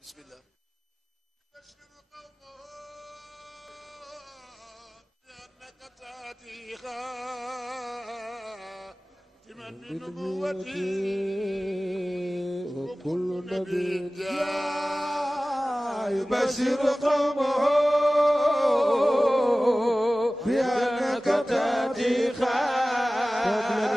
بسم الله. لأنك تأتي خاتما بنبوتي وكل نبي جاء يبشر قومه.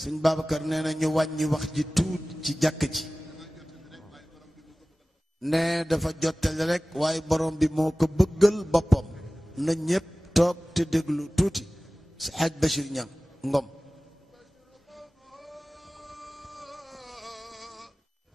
Sëñ Babacar nee na ñu wàññi wax ji tuut ci jàkk ji. Ne dafa jottali rek waaye borom bi moo ko bëggal boppam. Na ñépp toog te déglu tuuti. Si xaaj Bachir Ñang Ngom.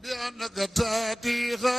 بأنك تأتي خاتما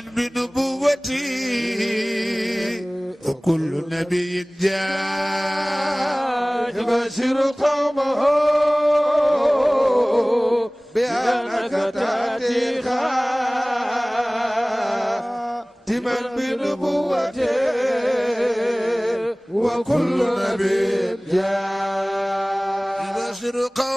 بنبوتي وكل نبي جاء. يبشر قومه. بأنك تأتي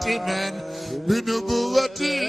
خاتما بنبوتي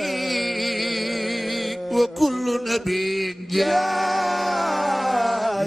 وكل نبي جاء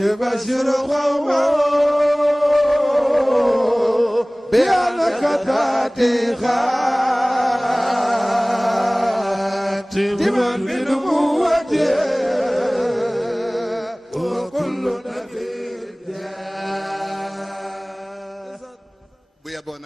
يبشر قومه بأنك تأتي خاتما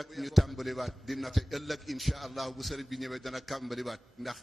nag ñu tàmbaliwaat di noté ëllëg incha allah bu sëriñ bi ñëwee dana tàmbaliwaat ndax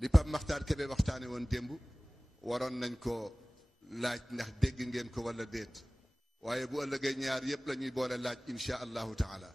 li Pape Makhtar Kébé waxtaane woon démb waroon nañ ko laaj ndax dégg ngeen ko wala déet waaye bu ëllëgee ñaar yépp la ñuy boole laaj incha allahu taala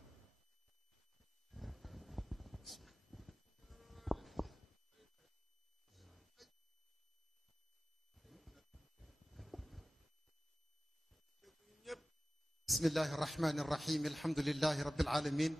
بسم الله الرحمن الرحيم الحمد لله رب العالمين.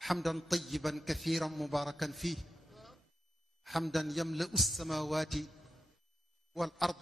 حمدا طيبا كثيرا مباركا فيه. حمدا يملأ السماوات والأرض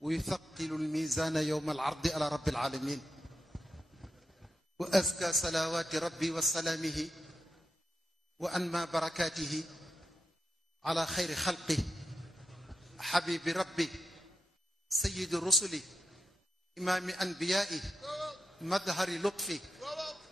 ويثقل الميزان يوم العرض على رب العالمين. وأزكى صلوات ربي وسلامه وأنمى بركاته على خير خلقه. حبيب ربي سيد الرسل إمام أنبيائه مظهر لطفه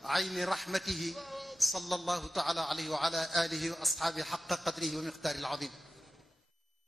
عين رحمته صلى الله تعالى عليه وعلى آله وأصحابه حق قدره ومقداره العظيم.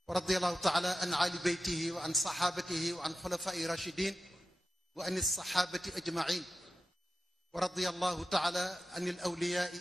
ورضي الله تعالى عن آل بيته وعن صحابته وعن خلفاء راشدين وعن الصحابة أجمعين. ورضي الله تعالى عن الأولياء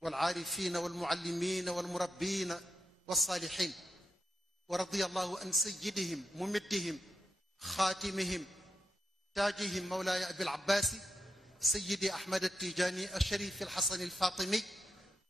والعارفين والمعلمين والمربين والصالحين. ورضي الله عن سيدهم ممدهم خاتمهم تاجهم مولاي أبي العباس سيدي أحمد التيجاني الشريف الحسن الفاطمي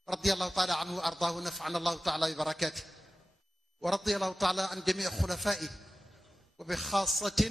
رضي الله تعالى عنه وأرضاه نفعنا الله تعالى ببركاته. ورضي الله تعالى عن جميع خلفائه. وبخاصة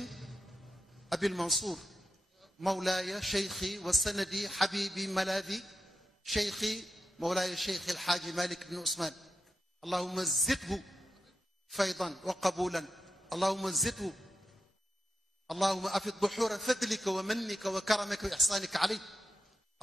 أبي المنصور مولاي شيخي وسندي حبيبي ملاذي شيخي مولاي الشيخ الحاج مالك بن عثمان. اللهم زده فيضا وقبولا. اللهم زده اللهم أفض بحور فضلك ومنك وكرمك وإحسانك عليه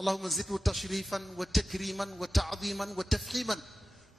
اللهم زده تشريفا وتكريما وتعظيما وتفخيما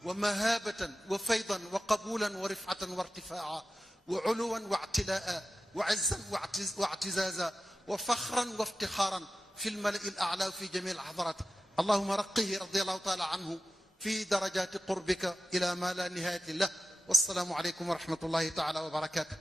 ومهابة وفيضا وقبولا ورفعة وارتفاعا وعلوا واعتلاء وعزا واعتز- واعتزازا وفخرا وافتخارا في الملأ الأعلى وفي جميع الحضارات اللهم رقه رضي الله تعالى عنه في درجات قربك إلى ما لا نهاية له. والسلام عليكم ورحمة الله تعالى وبركاته.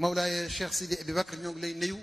مولاي الشيخ سيدي ابي بكر نيو لي نيو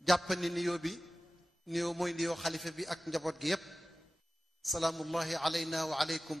جابني نيو بي نيو موي نيو خليفه بي اك نجابوت غييب سلام الله علينا وعليكم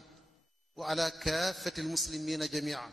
وعلى كافه المسلمين جميعا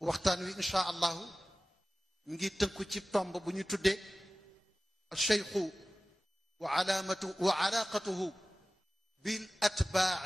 وقتانوي ان شاء الله نغي تنكو سي طومب بو ني تودي الشيخ وعلامته وعلاقته بالاتباع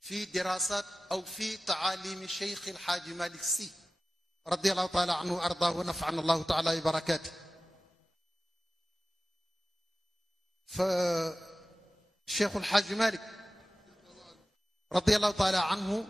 في دراسات أو في تعاليم شيخ الحاج مالك سي رضي الله تعالى عنه وأرضاه ونفعنا الله تعالى ببركاته. فشيخ الحاج مالك رضي الله تعالى عنه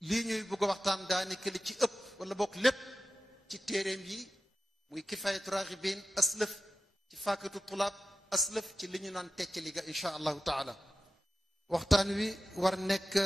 لي نيو بوغ وقتان داني كلي تي أب ولا بوك لب تي تيريم بي موي كفاية راغبين أسلف تي فاكهه الطلاب أسلف تي لي نان تيتي إن شاء الله تعالى. وقتان وي ورنيك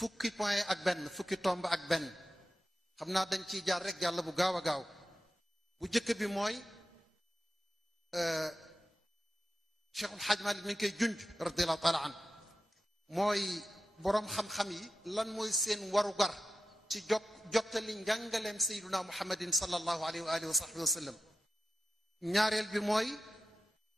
fukki point ak benn fukki tomb ak benn. Xam naa dañ ciy jaar rek jàll bu gaaw a gaaw. Bu jëkk bi mooy cheikhul xaj malik mi ngi koy junj radiallahu taala an mooy boroom xam-xam yi lan mooy seen warugar ci jot jottali njàngaleem sayduna muhammadin sallallahu alayhi wa alihi wa sahbihi wa sallam. Ñaareel bi mooy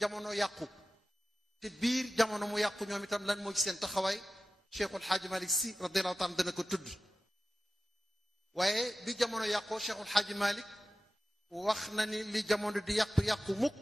jamono yàqu. Te biir jamono mu yàqu ñoom itam lan mooy ci seen taxawaay? Cheikhul xaaji malik si radiallahu taala dana ko tudd waaye bi jamono yàqoo cheikhul xaaji malik wax na ni li jamono di yàqu-yàqu mukk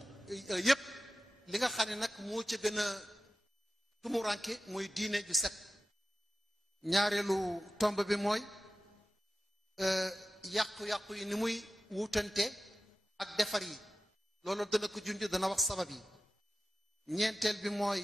yépp li nga xam ne nag moo ca gën a tumuranke muy diine ju set ñaareelu tomb bi mooy yàqu-yàqu yi ni muy wutante ak defar yi loolu dana ko junj dana wax sabab yi ñeenteel bi mooy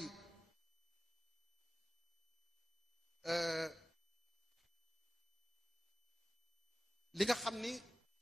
li nga xam ni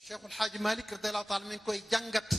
cheikhul xaaji malik radiallahu taala mi ngi koy jàngat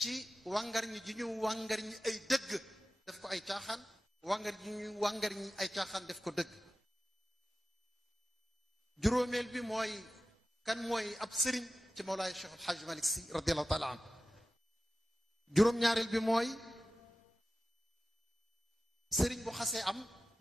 ci wàngar ñi ji ñu wàngar ñi ay dëgg def ko ay caaxaan wàngar ji ñu wàngar ñi ay caaxaan def ko dëgg juróomeel bi mooy kan mooy ab sëriñ ci mawlaay cheikhul xaaji malik si radiallahu taala an juróom-ñaareel bi mooy sëriñ bu xasee am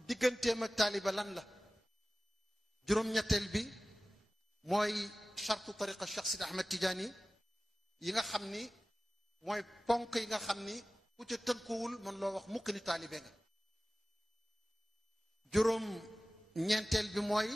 digganteem ak taaliba lan la juróom-ñetteel bi mooy chartu tariqa cheikh ahmed tidiane yi nga xam ni mooy ponk yi nga xam ni ku ca tënkuwul mën loo wax mukk ni taalibe nga juróom ñeenteel bi mooy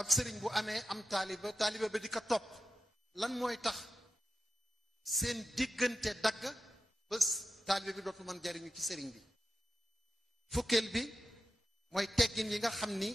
ab sëriñ bu amee am taaliba taaliba ba di ko topp lan mooy tax seen diggante dagg ba taalibe bi dootu mën jariñu ci sëriñ bi fukkeel bi mooy teggin yi nga xam ni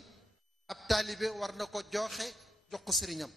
ab taalibe war na ko joxe jox ko sëriñam.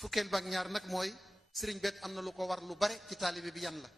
Fukkeel ba ñaar nag mooy sëriñ bet am na lu ko war lu bare ci taalibe bi yan la.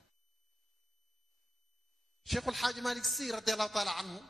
Cheikhul xaaji malik si radiallahu taala anhu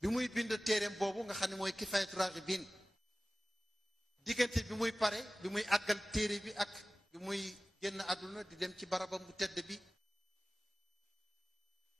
bi muy bind téereem boobu nga xam ne mooy kifayatu raghibin diggante bi muy pare bi muy àggal téere bi ak bi muy génn àdduna di dem ci barabam bu tedd bi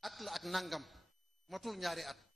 at la ak nangam matul ñaari at.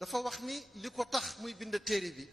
Dafa wax ni li ko tax muy bind téere bi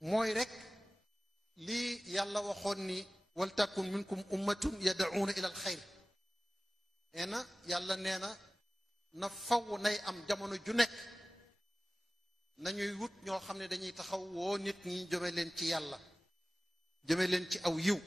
mooy rek lii yàlla waxoon ni waltakun minkum ummatun yad'uuna ila alxayr nee na yàlla nee na na faw nay am jamono ju nekk nañuy wut ñoo xam ne dañuy taxaw woo nit ñi jëme leen ci yàlla jëme leen ci aw yiw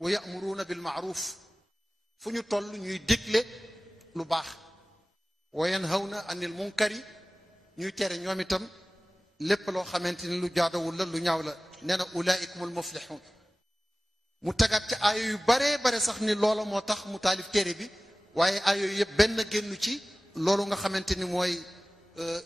wa ya'muruuna bil ma'ruf fu ñu toll ñuy digle lu baax وينهون عن المنكر. نيتير نيوم تام لب لو خمنتين لو جادو ولا لو نيو لا نانا اولئك هم المفلحون متغات اي بري بري صخ لولو موتاخ متالف تيري بي واي ايو يي بن генو تي لولو nga خمنتيني موي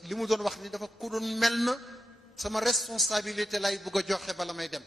لي مو دون واخ ني دا فا كودون ملنا سما ريسبونسابيلتي لاي بوغا جوخي بالا ماي ديم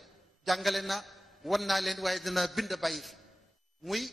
جانغالنا وننا لين واي دنا بيند باي موي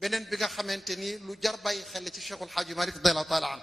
beneen bi nga xamante ni lu jar bàyyi xel ci cheikhul xaaji malik radiallahu taala an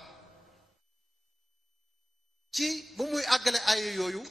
ci bu muy àggale aaya yooyu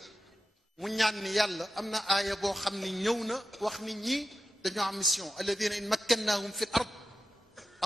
mu ñaan ni yàlla am na aaya boo xam ni ñëw na wax ni ñii dañoo am mission alladina in makkannahum fi l ard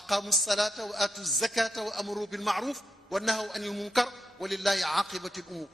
aqaamu salata wa aatu zakata wa amaru bil maaruf wa nahaw anil munkar wa lillahi aqibatu l umur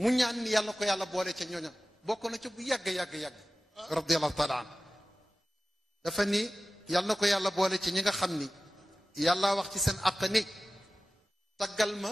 mu ñaan ni yàlla ko yàlla boole ca ñooñam bokk na ca bu yàgg yàgg yàgg radiallahu taala an dafa ni yàlla na ko yàlla boole ci ñi nga xam ni yàlla wax ci seen àq ni taggal ma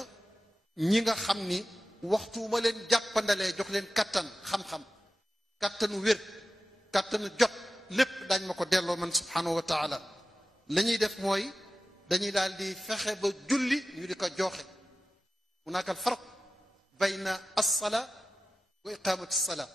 ñi nga xam ni waxtu ma leen jàppandalee jox leen kattan xam-xam kattanu wér kattanu jot lépp dañ ma ko delloo man subhanahu wa taala la ñuy def mooy dañuy daal di fexe ba julli ñu di ko joxe hunaka al farq bayna as-sala wa iqamati as-sala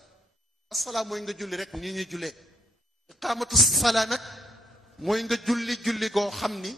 as-sala mooy nga julli rek nii ñuy jullee iqamatu as-sala nag mooy nga julli julli goo xam ni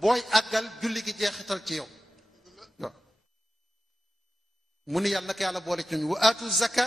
booy àggal julli gi jeexital ci yow mu ni yàlla na ko yàlla boole ci ñun wa aatu zaka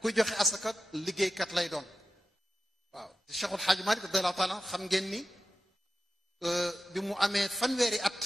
kuy joxe asaka liggéeykat lay doon waaw te Cheikhul Xaaj Malik radiyallahu taala xam ngeen ni bi mu amee fanweeri at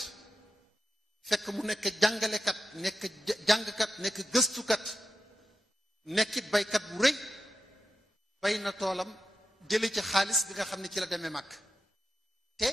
fekk mu nekk jàngalekat nekk jàngkat nekk gëstukat nekkit baykat bu rëy bay na toolam jële ci xaalis bi nga xam ne ci la demee màkk te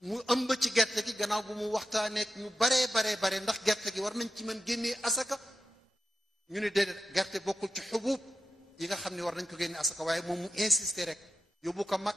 mu ëmb ci gerte gi gannaaw bu mu waxtaanee ñu baree baree bare ndax gerte gi war nañ ci mën génnee asaka ñu ne déedéet gerte bokkul ci xubuub yi nga xam ne war nañ ko génnee asaka waaye moom mu insister rek yóbbu ko mag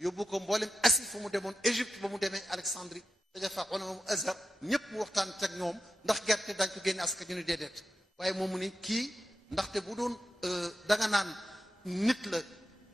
yóbbu ko mboolem asi fu mu demoon Égypte ba mu demee Alexandrie daja fa ulama mu Azhar ñépp mu waxtaan ak ñoom ndax gerte dañ ko génne asaka ñu ne déedéet waaye moom mu ni kii ndaxte bu doon danga naan nit la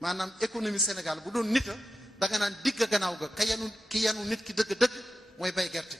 maanaam économie Sénégal bu doon nit a danga naan digg gannaaw ga ka yanu ki yanu nit ki dëgg-dëgg mooy bay gerte.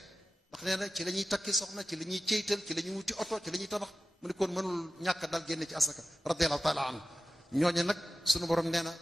Ndax nee na ci la ñuy takki soxna ci la ñuy ci la ñuy wuti oto ci la ñuy tabax. Mu ne kon mënul ñàkk dal ci asaka radiallahu taala anhu. Ñooñu nag sunu borom nee na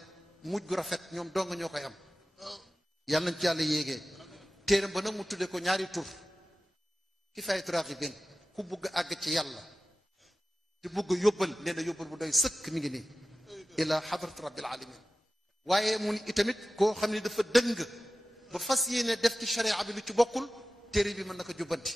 mujj gu rafet ñoom dong ñoo koy am. Yàlla nañ ci yàlla yéegee téeram ba nag mu tudde ko ñaari tur. Ki fay turaaxi bin ku bugg àgg ci yàlla te nee na yóbbal bu doy sëkk mi ngi nii ila xadrat rabbil alamin waaye mu ni itamit koo xam ne dafa dëng ba fas yéene def ci sharia bi lu ci bokkul téere bi mën na ko jubbanti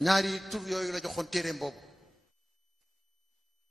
ñaari tur yooyu la joxoon téereem boobu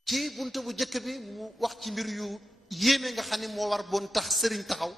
ci bunte bu njëkk bi mu wax ci mbir yu yéeme nga xam ne moo war boon tax sëriñ taxaw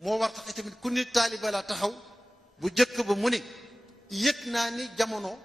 moo war tax itamit ku ni taaliba la taxaw bu njëkk ba mu ni yëg naa ni jamono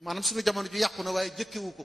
maanaam suñu jamono ju yàqu na waaye jëkkiwu ko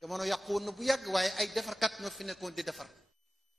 jamono yàqu woon na bu yàgg waaye ay defarkat ñoo fi nekkoon di defar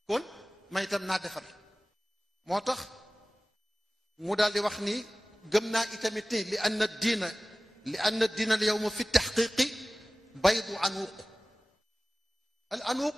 kon may itam naa defar moo tax mu daal di wax ni gëm naa itamit ni li anna diina li anna diina al yawma fi taxqiqi baydu anuuq al anuuq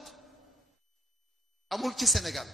amul ci Sénégal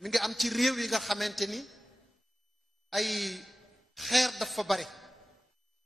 mi ngi am ci réew yi nga xamante ni ay xeer dafa bare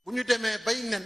bu ñu demee bay nen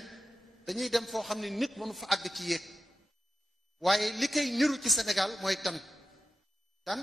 dañuy dem foo xam ne nit mënu fa àgg ci yéeg waaye li koy niru ci Sénégal mooy tan tan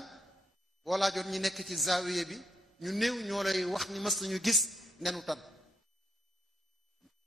boo laajoon ñi nekk ci zaawiye bi ñu néew ñoo lay wax ni mës nañu gis nenu tan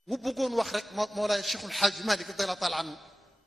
mu bëggoon wax rek moo lay Cheikhul Xaaj Malik radiyallahu taala anhu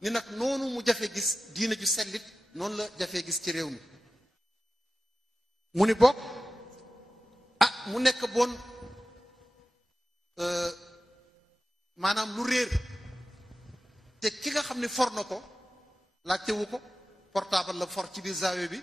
ni nag noonu mu jafe gis diina ju sellit noonu la jafee gis ci réew mi mu ni bokk ah mu nekk bon maanaam lu réer te ki nga xam ne for na ko laajtewu ko portable la for ci biir zaawe bi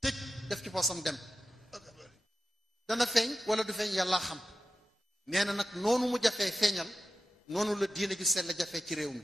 tëj def ci poosam dem dana feeñ wala du feeñ yàlla xam nee na nag noonu mu jafee feeñal noonu la diine ju sell jafee ci réew mi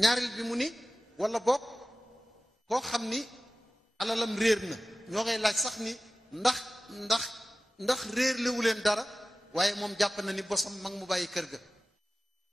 ñaareel bi mu ni wala boog koo xam ni alalam réer na ñoo ngay laaj sax ni ndax ndax ndax réer lewu leen dara waaye moom jàpp na ni bosam mag mu bàyyi kër ga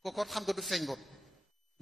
kookoon xam nga du feeñ boon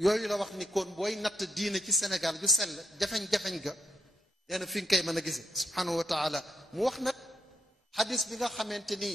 yooyu la wax ni kon booy natt diine ci Sénégal ju sell jafeñ-jafeñ ga nee na fi nga koy mën a gise subhanahu wa taala mu wax nag xadis bi nga xamante ni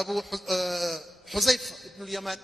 abu xusayfa ibnul yaman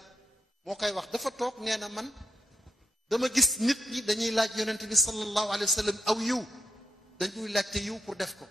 moo koy wax dafa toog nee na man dama gis nit ñi dañuy laaj yonent bi sallallahu alayhi wa sallam aw yiw dañuy laajte yiw pour def ko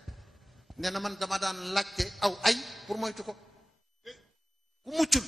nee na man dama daan laajte aw ay pour moytu ko ku muccul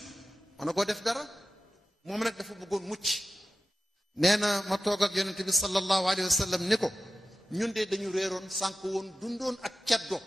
mën koo def dara moom nag dafa bëggoon mucc nee na ma toog ak yonent bi sallallahu alayhi wa sallam ni ko ñun de dañu réeroon sànq woon dundoon ak ceddo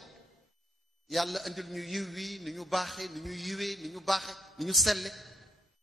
yàlla andil ñu yiw wi ni ñu baaxe ni ñu yiwee ni ñu baaxe ni ñu selle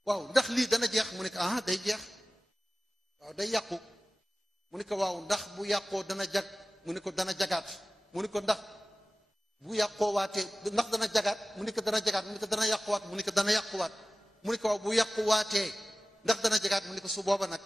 waaw ndax lii dana jeex mu ne ko ah day jeex waaw day yàqu mu ne ko waaw ndax bu yàqoo dana jag mu ne ko dana jagaat mu ne ko ndax bu yàqoo waatee ndax dana jagaat mu ne ko dana jagaat mu ne ko dana yàquwaat mu ne ko dana yàquwaat mu ne ko bu yàquwaatee ndax dana jagaat mu ko su booba nag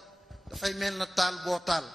dafay mel na taal boo taal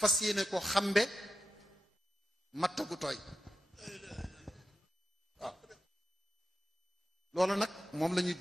fas yéene ko xambe matta gu tooy waaw loolu nag moom la ñuy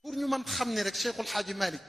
pour ñu mën xam ne rek Cheikhul Xaaji Malik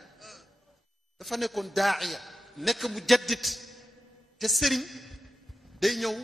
dafa nekkoon daaiya nekk mu jaddit te sëriñ day ñëw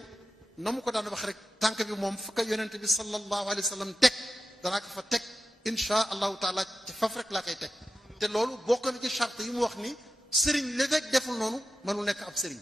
na mu ko daan wax rek tànk bi moom fu ko yonente bi sallallahu alayhi wa sallam teg danaa ko fa teg insha allahu taala ci faf rek laa koy teg. te loolu bokk na ci charte yi mu wax ni sëriñ li rek deful noonu mënul nekk ab sëriñ.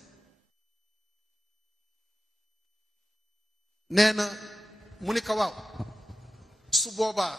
nee na mu ni ko waaw su boobaa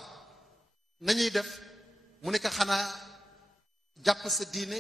nañuy def mu ne ko xanaa jàpp sa diine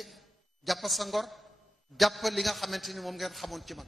jàpp sa ngor jàpp li nga xamante ni moom ngeen xamoon ci man.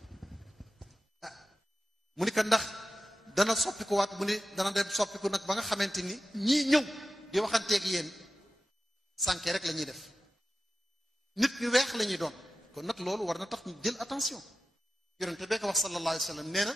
Ah mu ne ko ndax dana soppiku mu ne dana dem soppiku nag ba nga xamante ni ñii ñëw di waxanteeg yéen sànke rek la ñuy def. Nit ñu weex la ñuy doon. Kon nag loolu war na tax ñu jël attention. Yonente bee ko wax sallallahu alayhi wa nee na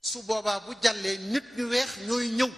su boobaa bu jàllee nit weex ñooy ñëw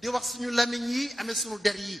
di wax suñu lamiñ yi amee suñu der yi.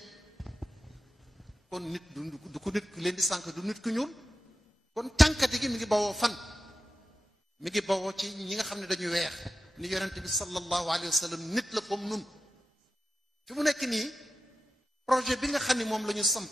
Kon nit du du ko nit leen di sànk du nit ku ñuul. Kon tànkati gi mi ngi bawoo fan? Mi ngi bawoo ci ñi nga xam ne dañuy weex. Ni yonente bi sallallahu alayhi wa sallam nit la comme nun fi mu nekk nii projet bi nga xam ne moom la samp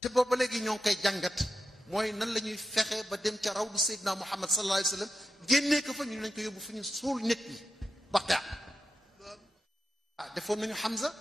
te booba léegi ñoo ngi koy jàngat mooy nan la ñuy fexe ba dem ca rawdu Seydina Muhammad sallallahu alayhi wa sallam génnee ko fa ñu nañ ko yóbbu fu ñu suul nit ñi baqia ah defoon nañu Hamza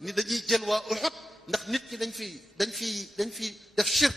ni dañuy jël waa Uhud ndax nit ñi dañ fi dañ fi dañ fi def shirk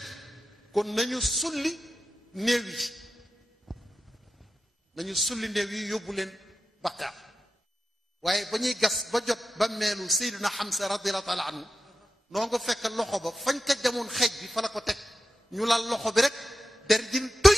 kon nañu sulli néew nañu sulli néew yi yóbbu leen baqia waaye ba ñuy gas ba jot ba meelu Seydina Hamza radiyallahu taala anhu noo nga fekk loxo ba fañ ko demoon xeej bi fa la ko teg ñu laal loxo bi rek der jin tuy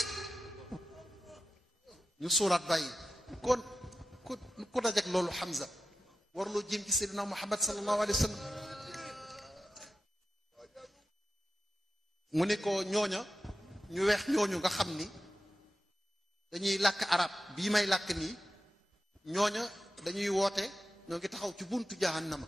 ñu suuraat bàyyi kon ku ku dajek loolu Hamza warloo jéem ci Seydina Muhammad sallallahu alayhi wa sallam mu ne ko ñooña ñu weex ñooñu nga xam ni dañuy làkk arab bii may làkk nii ñooña dañuy woote ñoo ngi taxaw ci buntu jahannama.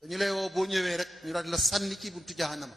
Dañu lay woo boo ñëwee rek ñu daal la sànni ci buntu jahannama.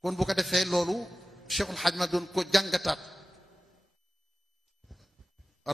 Kon bu ko defee loolu cheikhul xaj ma doon ko jàngataat.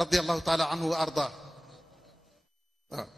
Radiallahu taala anhu wa arda. Waaw.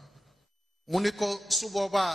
Mu ni ko su boobaa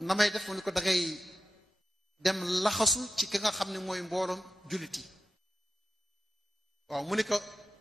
na may def mu ni ko da ngay dem laxasu ci ki nga xam ne mooy mbooloom jullit yi. Waaw mu ne ko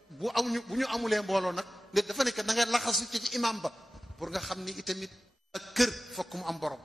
bu amuñu bu ñu amulee mbooloo nag nde dafa nekk da nga laxasu ci ci ba pour nga xam ni itamit ak kër fokk mu am borom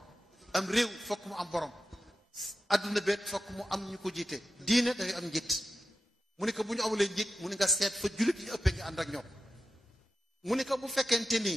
am réew fokk mu am borom àdduna beet fokk mu am ñu ko jiite diine dafay am njiit. Mu ne ko bu ñu amulee njiit mu nga seet fa jullit ëppee ànd ak ñoom. Mu ne ko bu fekkente ni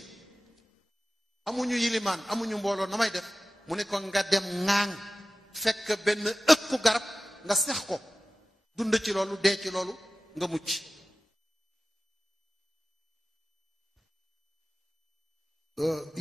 amuñu yilimaan amuñu mbooloo na def? Mu ko nga dem ŋaaŋ fekk benn ëkku garab nga sex ko dund ci loolu dee ci loolu nga mucc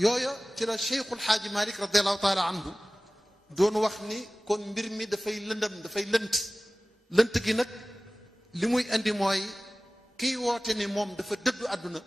yooya ci la cheikhul xaaji malik radiallahu taala anhu doon wax ni kon mbir mi dafay lëndëm dafay lënt lënt gi nag li muy indi mooy kiy woote ni moom dafa dëddu àdduna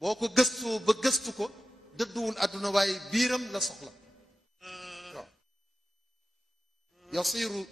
boo ko gëstu ba gëstu ko dëdduwul àdduna waaye biiram la soxla waaw yasiru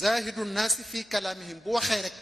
zahidu naasi fi kalaamihim bu waxee rek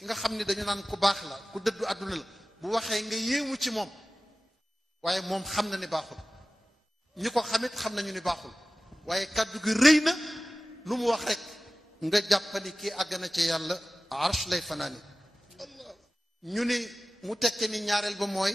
ki nga xam ni dañu naan ku baax la ku dëddu àdduna la. Bu waxee nga yéemu ci moom waaye moom xam na ni baaxul. Ñi ko xamit xam nañu ni baaxul. Waaye kàddu gi rëy na lu mu wax rek nga jàppani kii àgg na yàlla arsh lay fanaani ñu ni mu tekke ni ñaareel ba mooy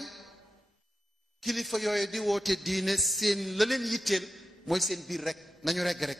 kilifa yooyu di woote diine seen la leen yitteel mooy seen biir rek. Nañu regg rek.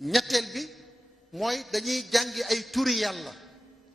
Ñetteel bi mooy dañuy jàngi ay turi yàlla.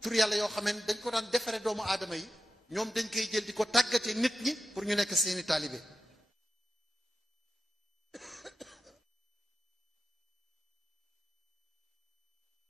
Turi yàlla yoo xam ne dañ ko daan defare doomu aadama yi. Ñoom dañ koy jël di ko tàggate nit ñi pour ñu nekk seeni taalibe.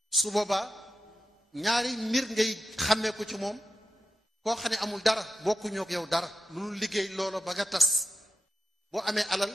Su boobaa ñaari mbir ngay xàmmee ko ci moom. Koo xam ne amul dara bokkuñoo ak yow dara. Lu liggéey loola ba nga tas. Boo amee alal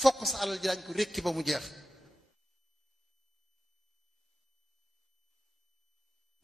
fokk sa alal ji dañ ko rékki ba mu jeex.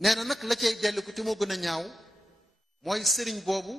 Nee na nag la cay dellu ko te moo gën a ñaaw mooy sëriñ boobu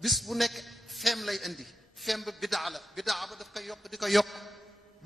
bis bu nekk feem lay indi feem ba bidaa la bidaa ba daf koy yokk di ko yokk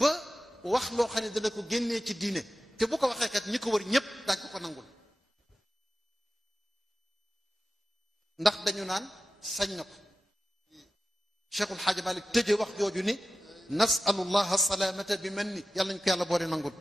ba wax loo xam dana ko génnee ci diine te bu ko waxee kat ñi ko wër ñépp dañ ko ko nangul ndax dañu naan sañ na ko cheikhul xaaja malik tëje wax jooju ni nasalullah salaamata bi man ni yàlla nañ ko yàlla boole nangul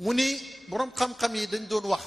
mu ni boroom xam-xam yi dañ doon wax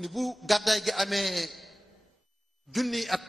ni bu gàddaay gi amee junniy at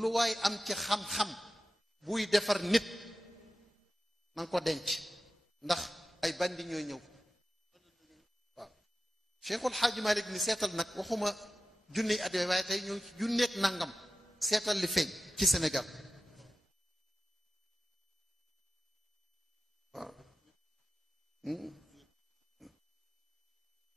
lu waay am ci xam-xam buy defar nit nanga ko denc ndax ay bandi ñooy ñëw. Waaw. Cheikhul xaaji ni seetal nag waxuma junniy at yooyu waaye tey ñoo ci junneeg nangam seetal li feeñ ci Sénégal.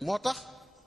Moo tax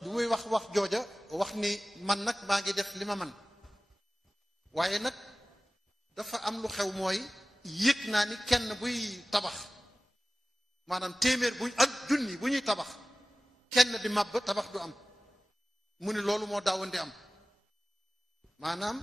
bu muy wax wax jooja wax ni man nag maa ngi def li ma man waaye nag dafa am lu xew mooy yëg naa ni kenn buy tabax maanaam téeméer bu ak junni bu ñuy tabax kenn di màbb tabax du am mu ni loolu moo daawandi am maanaam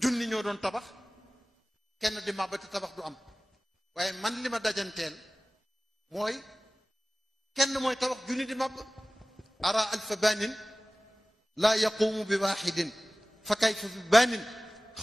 junni ñoo doon tabax kenn di màbb te tabax du am waaye man li ma dajanteel mooy kenn mooy tabax junni di màbb. Ara alfa banin laa yaqumu bi waxidin fa kayfa bi banin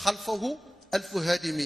xalfahu alfu hadimi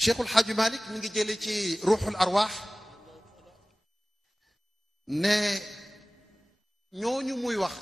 cheikhul xaaju malik mi ngi jële ci ruuxul arwaax ne ñooñu muy wax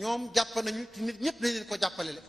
ñoom jàpp nañu te nit ñépp nañ leen ko jàppale le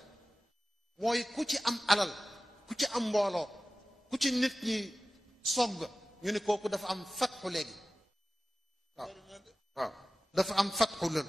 mooy ku ci am alal ku ci am mbooloo ku ci nit ñi sogg ñu ne kooku dafa am fatxu léegi waaw dafa am fatxu lën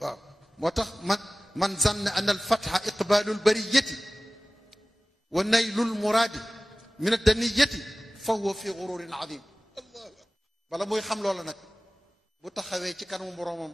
waaw moo tax man man zanna an al fatxa iqbaalu lbariyati wa naylul muraadi min addaniyati fa huwa fi gururin adim bala muy xam loola nag bu taxawee ci kanamu boromam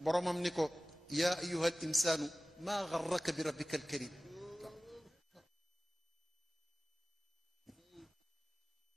boromam ni ko yaa ayuha al insaanu maa garraka bi rabbika al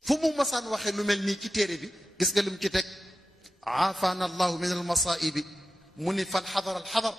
fu mu masaan waxee lu mel nii ci téere bi gis nga lim ci teg aafaana allahu min almasaibi mu ni fal xadar al xadar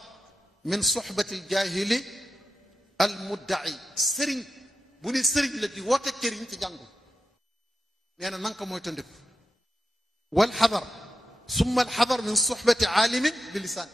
min soxbati aljaahili almuddai sëriñ bu ni sëriñ la di woote cëriñ ci jàngul nee na nanga ko mooy tëndiku wal xadar summa al xadar min soxbati aalimin bi lisaan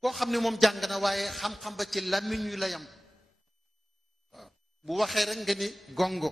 koo xam ne moom jàng na waaye xam-xam ba ci làmmiñ wi la yam bu waxee rek nga ni gongo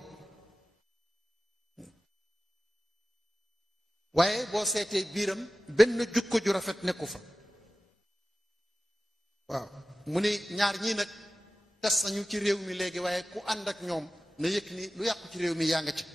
waaye boo seetee biiram benn jukko ju rafet nekku fa waaw mu ni ñaar ñii nag tas nañu ci réew mi léegi waaye ku ànd ak ñoom na yëg ni lu yàqu ci réew mi yaa nga ci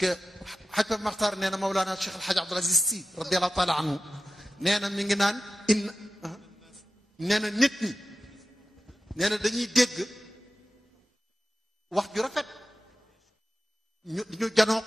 ke xaj ba maxtaar nee na Mawlana Cheikh El Hadj Abdoul Aziz taala anhu نانا ميغي نان ان نانا نيت ني نانا داني ديغ واخ جو رافيت ديو جانو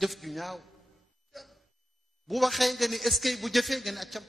ديف جو نياو بو واخاي غاني اسكي بو جيفي غاني اتيام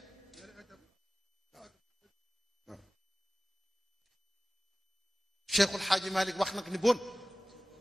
شيخ الحاج مالك واخنا نبون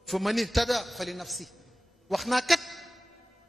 فمن اهتدى فلنفسه واخنا كت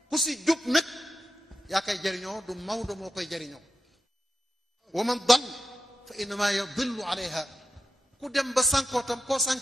كوسي جوك نك ياكاي جيرنو دو ماو دو موكاي جيرنو ومن ضل فانما يضل عليها كو ديم با سانكوتام كو سانك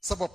سبب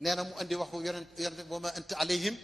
نانا مو اندي واخو يونت يونت بما انت عليهم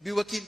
بوكيل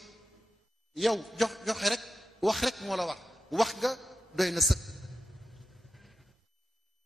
يو جوخ جوخ رك واخ رك مولا واخ واخغا دوينا سك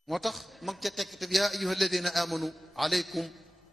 موتاخ مك تيكت يا ايها الذين امنوا عليكم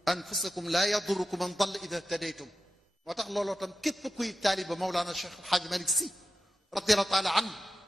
انفسكم لا يضركم من ضل اذا اهتديتم moo tax looloo tam képp kuy taaliba Mawlana Cheikh Alxaaj Malik Si radiallahu taala an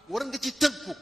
war nga ci tënku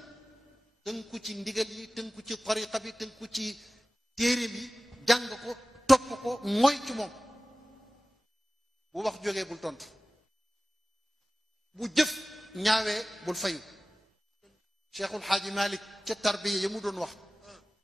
tënku ci ndigal yi tënku ci tariqa bi tënku ci téere bi jàng ko topp ko mooy ci moom bu wax jógee bul tontu bu jëf ñaawee bul fayu Cheikhul Xaaji Malik ca tarbiya ya mu doon wax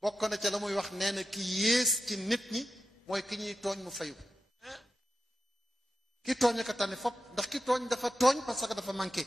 bokk na ca la muy wax nee na ki yées ci nit ñi mooy ki ñuy tooñ mu fayu ki tooñ ka tane fop ndax ki tooñ dafa tooñ parce que dafa manqué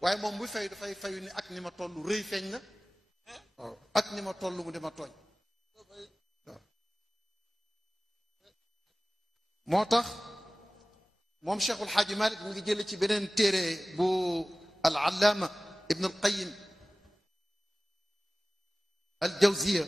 waaye moom bu fayu dafay fayu ni ak ni ma toll rëy feeñ na waaw ak ni ma toll mu di ma tooñ waaw moo tax moom Cheikhul Xaaji Malik mu ngi jële ci beneen téere bu al allaama ibn al qayim al jawziya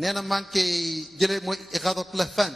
nee na koy jëlee mooy ixaadat lahfan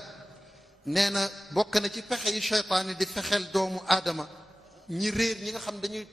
nee na bokk na ci pexe yi cheytaani di fexeel doomu aadama ñi réer ñi nga xam dañuy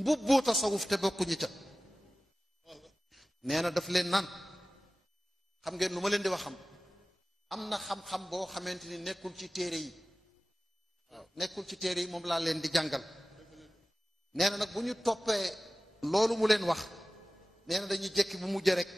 mbubboo tasawuf te bokkuñu ca. nee na daf leen naan xam ngeen lu ma leen di wax xam am na xam-xam boo xamante ni nekkul ci téere yi nekkul ci téere yi moom laa leen di jàngal. nee na nag bu ñu toppee loolu mu leen wax nee na dañuy jekki bu mujj rek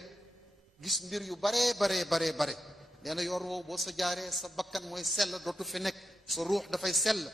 gis mbir yu baree baree baree bare. لأنه يروى بوسا جاري سبكان موي سيل دوتو في نيك سو روح دا فاي سيل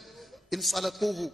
ان سلكوه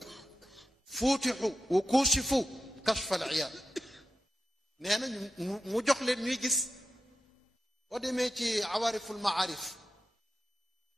فوتحوا وكشفوا كشف العيال نانا مو جوخ لي نوي غيس ودمي تي عوارف المعارف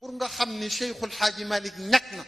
pour nga xamni cheikh al hadji malik nakna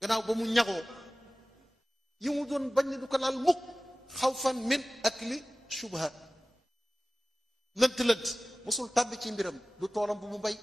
gnaaw ba mu ñago yimu doon bañ du ko laal mukk xawfan min akli shubha. Lënt lënt mosul tàbbi ci mbiram du toolam bu mu bay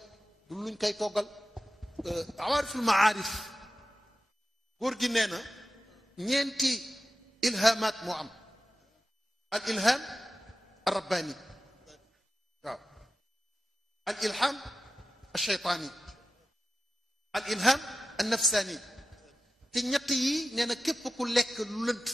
du luñ koy toggal awaariful maarif góor gi nee na ñeenti ilhamaat moo am al ilham al rabbani al ilham al shaytaani al ilham al nafsaani te ñett yi nee na képp ku lekk lu lënt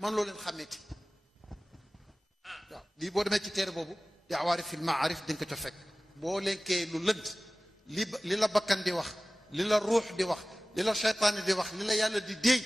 man loo leen xàmmeeti waaw lii boo demee ci téere boobu di awaarif fil maarif di nga ko ca fekk. Boo lekkee lu lënt li li la bakkan di wax li la ruux di wax li la seytaane di wax li la yàlla di déey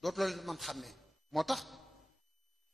dootu la leen man xàmmee. Moo tax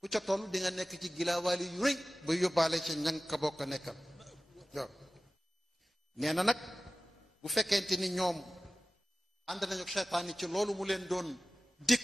ku ca toll di nekk ci gilaawaali yu rëy ba yóbbaale ca ñan ka bokk nekkal. Waaw. Nee na nag bu fekkente ni ñoom ànd nañu seytaane seytaan ci loolu mu leen doon dikk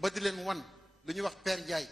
ba di leen wan lu ñuy wax per Ndiaye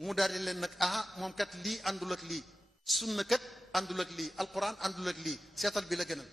mu daal di leen nag ah moom kat lii àndul ak lii. Sunna kat àndul ak lii. Alquran àndul ak lii. Seetal bi la gënal.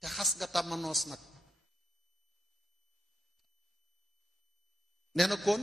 Te xas nga tàmma noos nag. Nee na kon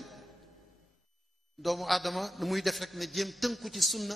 doomu aadama lu muy def rek ne jéem tënku ci sunna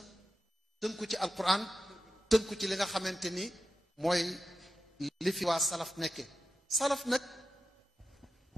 tënku ci alquran tënku ci li nga xamante ni mooy li fi waa salaf nekke. Salaf nag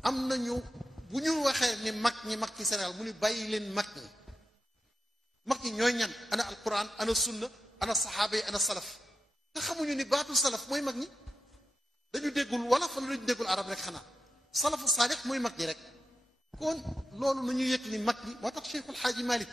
am nañu bu ñu ni mag ñi mag ci Sénégal mu ni مكي نيو نيان أنا القران أنا السنة أنا الصحابه أنا السلف تا خمو ني بات السلف موي مكني دانيو ديغول ولا فلا دانيو ديغول عرب رك خنا سلف الصالح موي مكني رك كون لولو نيو يك ني مكني واتخ شيخ الحاج مالك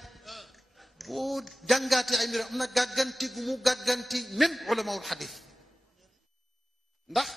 بو جانغاتي اي ميرا امنا غاغانتي غومو غاغانتي ميم علماء الحديث ndax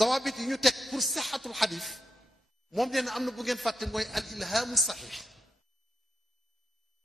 dawabit yi ñu teg pour sahatul hadith moom dina am na bu ngeen fàtte mooy al ilhamu sahih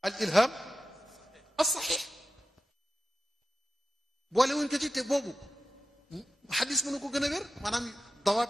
الإلهام الصحيح. ولو انك جيت بوبو حديث منو كنا غير ما نام دواب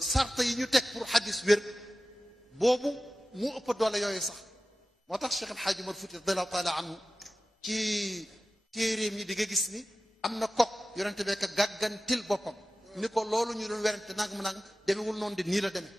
سارت ينيو تك بور حديث غير بوبو مو اوب دولا يوي صح ما تخ الشيخ الحاج مرفوت رضي الله تعالى عنه كي تيري مي ديغا غيسني امنا كوك يورنت بك غاغان تيل بوبام نيكو لولو ني دون ورنت نانغ نانغ ديمي نون دي ني لا ديمي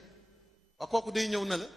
وكوكو دي نيو نالا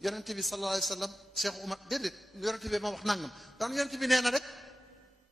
yonente bi sallallahu alayhi wa sallam Cheikh Umar déedéet yonente bi ma wax nangam daan yonente bi nee na rek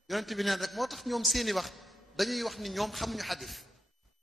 yonente bi nee na rek moo tax ñoom seeni wax dañuy wax ni ñoom xamuñu xadis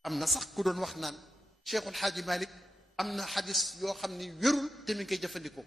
am na sax ku doon wax naan Cheikhul Xaaji Malik am na xadis yoo xam ni wérul te mi ngi koy jëfandikoo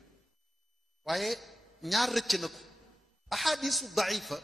waaye ñaar rëcc na ko ahadisu daifa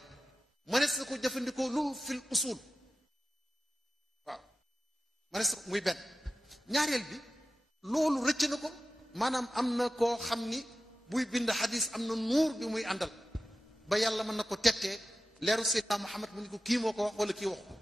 mënees na ko jëfandikoo lu fil usul waaw mënees na ko muy benn ñaareel bi loolu rëcc na ko maanaam am na koo xam ni buy bind xadis am na nuur bi muy àndal ba yàlla mën na ko tettee leeru Muhammad mu ni ko kii moo ko wax wala kii wax ko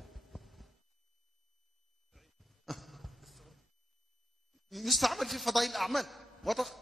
يستعمل في فضائل الأعمال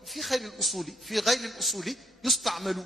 في خير الأصول في غير الأصول يستعمل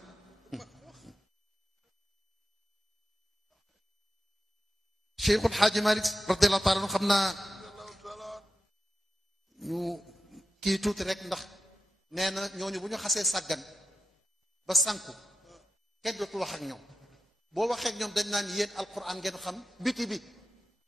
شيخ الحاج مالك رضي الله تعالى عنه خمنا kii tuuti rek ndax nee na ñooñu bu ñu xasee sàggan ba sànku kenn dootul wax ak ñoom. boo waxee ak ñoom dañ naan yéen alquran ngeen xam biti bi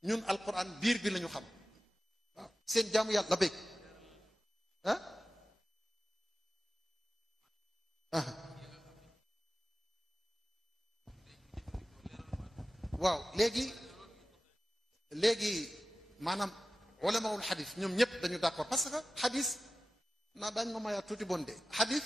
ñun alquran biir bi lañu xam. waaw seen jaamu yàlla béy ah waaw léegi léegi maanaam ulamawul xadis ñoom ñëpp dañu d'accord parce que xadis naa daañ ma mayaa tuuti bon de xadis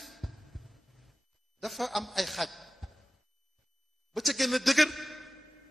dafa am ay xaaj ba ca gën a dëgër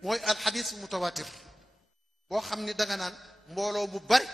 mooy al xadis mutawatir boo xam ni danga naan mbooloo bu bari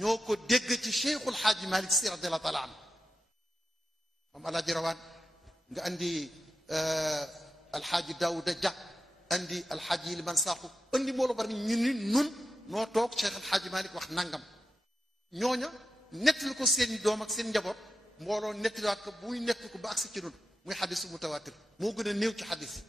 ñoo ko dégg ci cheikhul xaaji malik si radiallahu taala anhu moom alaaji rawaan nga andi alxaaji daawuda ja andi alxaaji liman saaxu andi mbooloo bari ñu ni nun noo toog Cheikh El Hadj Malick wax nangam ñooña nettali ko seen doom ak seen njaboot mbooloo nettaliwaat ko buy nettali ko ba agsi ci noonu muy xadisu mutawaatir moo gën a néew ci xadis yi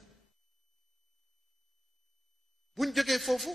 buñ jógee foofu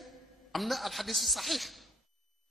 am na alxadisu saxiix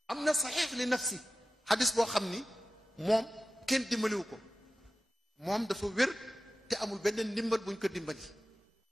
am na saxiix li nafsi xadis boo xam ni moom kenn dimbaliwu ko moom dafa wér te amul benn ndimbal buñ ko dimbali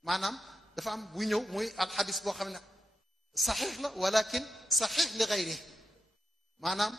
maanaam dafa am buy ñëw muy alxadis boo xam ne saxiix la walakin saxiix li gayri maanaam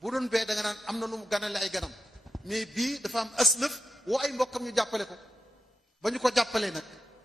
bu doon bee da nga naan am na lu mu ganale ay ganam mais bii dafa am aslëf woo ay mbokkam ñu jàppale ko ba ñu ko jàppalee nag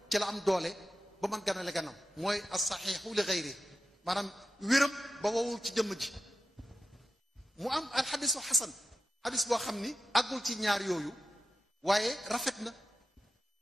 ci la am doole ba man ganale ganam mooy as saxiixu li gayri maanaam wéram ba wowul ci jëmm ji mu am al xadisu xasan xadis boo xam ni àggul ci ñaar yooyu waaye rafet na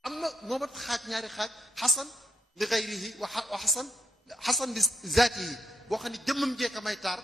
am na moomat xaaj ñaari xaaj xasan li gayrihi wa xasan حسن ذاتي بوخاني جمم جي كاماي تار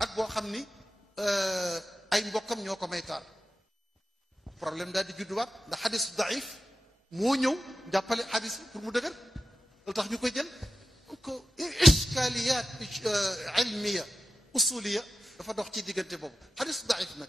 اك بو خامني اي مبوكم نيوكو ماي تار بروبليم دادي جود وات دا حديث ضعيف مو نيو جابالي حديث بور مو دغر لتاخ نيوكو جيل اشكاليات علميه اصوليه دا فا دوخ سي ديغنتي بوب حديث ضعيف نك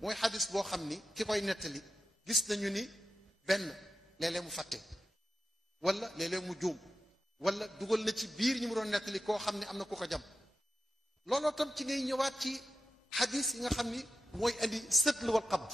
موي حديث بو خامني كيكوي نيتلي غيس نانيو ني بن ليلي مو فاتي ولا ليلي مو جوم wala dugal na ci biir ñi mu doon nettali koo xam ne am na ku ko jam looloo tam ci ngay ñëwaat ci xadis yi nga xam ni andi sëtl wal qabd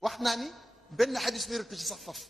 wax naa ni benn xadis wératu ci sax faf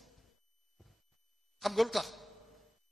xam nga lu tax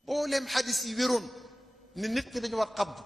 mbooleem yi wéroon ni nit ñi dañu war qabd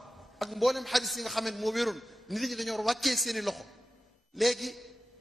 ak mbooleem xadis yi nga xam ne moo wéroon ni nit ñi dañoo war wàccee seeni loxo léegi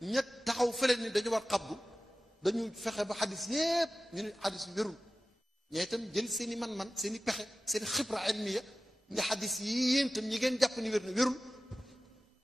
ñett taxaw fële ni dañu war qabdu dañu fexe ba xadis yépp ñu ne xadis ñee itam jël seeni man-man seeni pexe seeni xibra ilmiya nga xadis yii yéen itam ñi ngeen jàpp ni wér na wérul.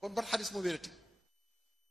Kon ban xadis moo wérati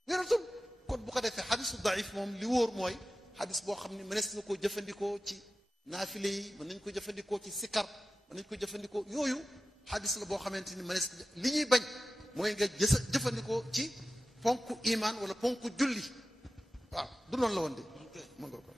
wératul. Kon bu ko defee xadisu daif moom li wóor mooy xadis boo xam ne mënees na koo jëfandikoo ci naafile yi mën nañ ko jëfandikoo ci sikar mën nañ ko jëfandikoo yooyu xadis la boo xamante ni mënees li ñuy bañ mooy nga jësa jëfandikoo ci ponk imaan wala ponk julli. Waaw du noonu la woon de. Mën nga ko.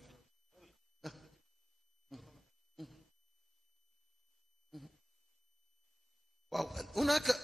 واو هناك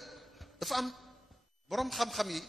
دفع برم خم خمي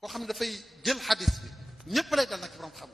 كو خم دفاي جيل حديث بي نيب لاي دال نك برم خم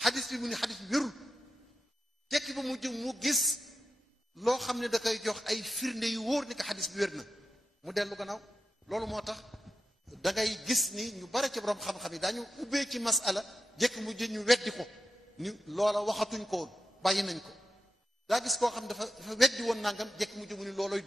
حديث بي موني حديث ويرو تيكي بو موجي مو خم ني داكاي جوخ اي فيرني يي وور نيك حديث بي ويرنا مو ديلو غناو لولو موتاخ داغاي برم خم خمي دانيو اوبي تي مساله جيك موجي ني ويديكو لولا واخاتون كو باي نانكو دا غيس كو خم دفا ويدي وون نانغام جيك موجي موني لولوي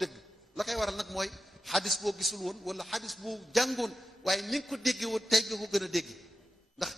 la koy waral nag mooy xadis boo gisul woon wala xadis boo jàngoon waaye ni ko déggee woon tey nga ko gën a dégg ndax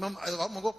moom waaw ma ngoog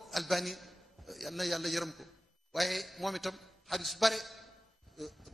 yàlla yërëm ko. Waaye moom itam xadis bare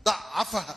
daafaha.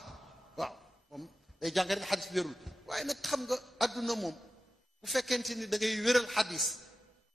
Waaw moom day jàng rek xadis wérul. Waaye nag xam nga àdduna moom bu fekkente ni da ngay wéral xadis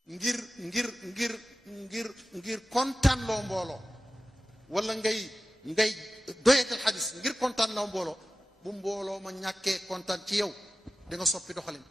ngir ngir ngir ngir ngir kontaan loo mbooloo wala ngay ngay doyatal xadis ngir kontaan loo mbooloo bu mbooloo ma ñàkkee kontaan ci yow da nga soppi doxalin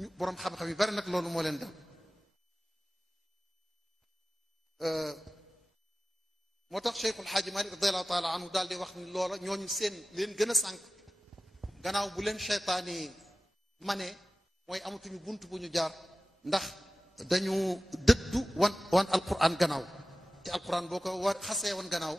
ñu boroom xam-xam yi bari nag loolu moo leen dal moo tax Cheikhul Xaaji Malik radiallahu taala anhu daal di wax ni loola ñooñu seen leen gën a sànq gannaaw bu leen cheytaani mane mooy amatuñu bunt bu ñu jaar ndax dañu dëddu wan wan alquran gannaaw te alquran boo ko war xasee wan gannaaw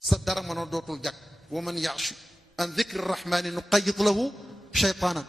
صدر من دوت الجك. ومن يعش عن ذكر الرحمن نقيض له شيطانا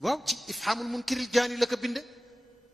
واو افهام المنكر الجاني لك بنده.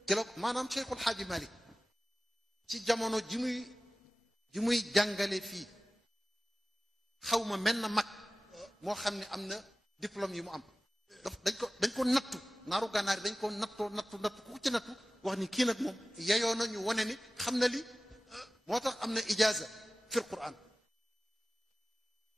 كلو ما نام شيخ الحاج مالك. تي جامونو جيمي جيمي جانغالي في. خاوما من مك. مو خامني أمنا دبلوم يمو أم. دنجكو دنجكو نتو naaru gànnaar yi dañ ko nattoo nattu nattu ku ci nattu wax ni kii nag moom yeyoo na ñu wane ni xam na li moo tax am na ijaza fi l quran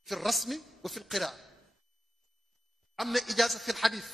fi rasmi wa fi l qiraa am na ijaza fi l xadis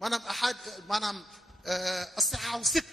maanaam ahad maanaam asixaaw sit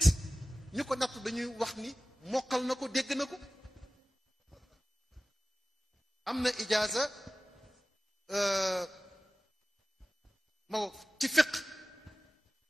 ñu ko nattu dañuy wax ni mokkal na ko dégg na ko am na ijaza ci fiq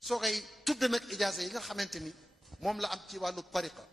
soo koy tudd nag ijaza yi nga xamante ni moom la am ci wàllu tariqa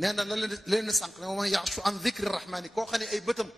nee na la leen leen sànq ne man yaxshu an dicri rahmani koo xam ne ay bëtam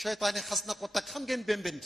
cheytaane xas na ko tag xam ngeen bémbént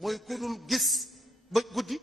mooy ku dul gis ba guddi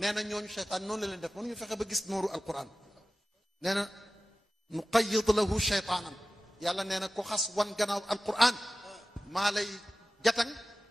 nee na ñooñu cheytaan noonu la leen def mënuñu fexe ba gis nooru alquran nee na nu qayid lahu cheytaanan yàlla nee na ko xas wan gannaaw alquran maa lay جاتان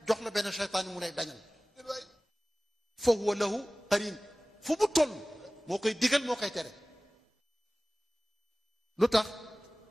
جوخ لا بن شيطان مو لاي داغال فهو له قرين فو بو تول موكاي ديغال موكاي تير لوتاخ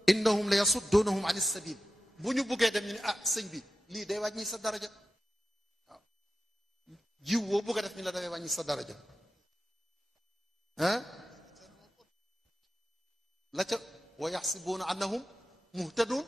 انهم لا يصدونهم عن السبيل بو ني بوغي دم ني آه سيغ بي لي داي واجني سا درجه جيو وو بوغي داف ني لا داي واجني سا درجه ها لا ويحسبون انهم مهتدون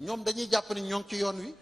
نيوم دانيي جاب ني نيون سي يون وي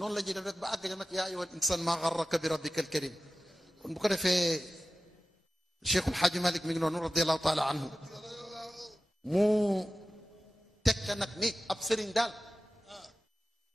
نون لا جي با اغ جامك يا أيها الإنسان ما غرك بربك الكريم. كون بوكو في الشيخ الحاج مالك بن نون رضي الله تعالى عنه. مو تك انك أب ابصرين دال.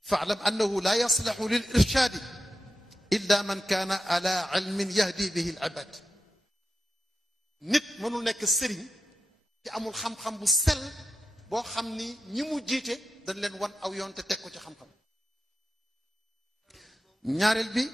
فاعلم أنه لا يصلح للإرشاد إلا من كان على علم يهدي به العباد. نيت منو نيك سيرين تي أمول خام خام بو سل بو خامني ني مو جيتي دا نلن وان أو يون تي خام خام ñaarel البي.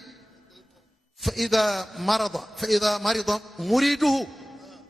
فإذا مرض فإذا مرض مريده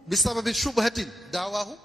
بسبب شبهة دعواه.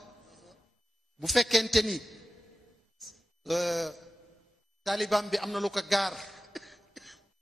بو فكنتني ا آه، طالبان بي امنا لوكا غار.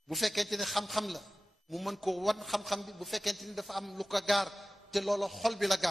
بو فكنتني خم خم لا. مو من كو وان خم خم بي بو فكنتني لوكا غار. تي خل بلا بي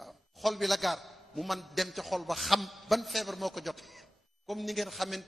آه، خل بلا خول بي لا غار مو من ديم تي خول با خم بان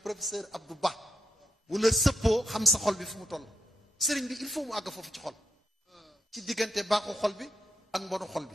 بروفيسور عبد الله ولا سبو خمسة خول بي فمو تول بي الفو مو أغفو في خول تي ديغنتي باكو خول بي أك بونو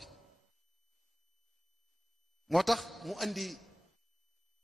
مو أندي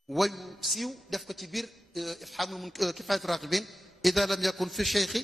ويو سيو دفكو تي بير إفحام كفاية راقبين إذا لم يكن في الشيخ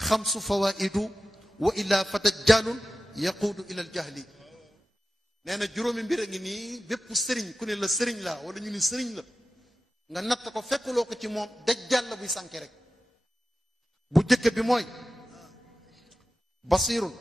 خمس فوائد وإلا فتجان يقود إلى الجهل لأن جرو من بير ني بيب سيرين كوني لا سيرين لا ولا ني لا nga natt ko fekkuloo ko ci moom dajjal la buy sànke rek bu jëkk bi mooy basirun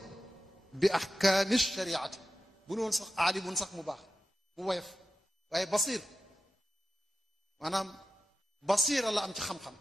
bi ahkaami shariati bu ne woon sax aalimun sax mu baax mu woyof waaye basir maanaam basira la am ci xam-xam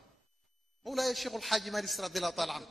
mawlaaya cheikhul xaaji maris radiallahu taala anhu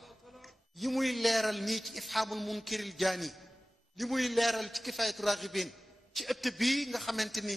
yi muy leeral nii ci ifhaamul munkiril jaani li muy leeral ci kifayatu raxibin ci ëtt bii nga xamante ni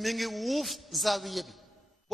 mi ngi wuuf zaawiya bi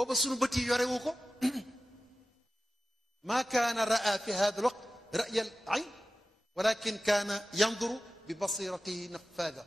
وبصون بتي يريوكو ما كان رأى في هذا الوقت رأي العين ولكن كان ينظر ببصيرته نفاذة.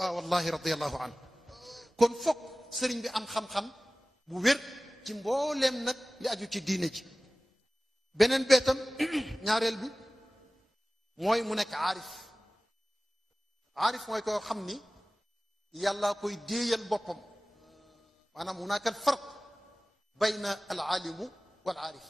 آه والله رضي الله عنه. كن فوق سرين بأم خم خم بوير تيمبولم نك لاجو تي دينجي بنن بيتم نياريل بي موي مو نك عارف. عارف موي كو خمني يالا كوي ديال بوبام maanaam hunaaka al farq bayna al aalimu wal aarif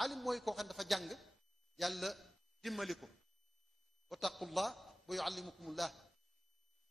aalim mooy koo xam ne dafa jàng yàlla dimbali ko wattaqullah wa yuallimukumullah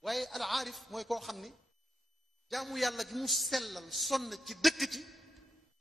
waaye al aarif mooy koo xam ni jaamu yàlla gi mu sellal sonn ci dëkk ci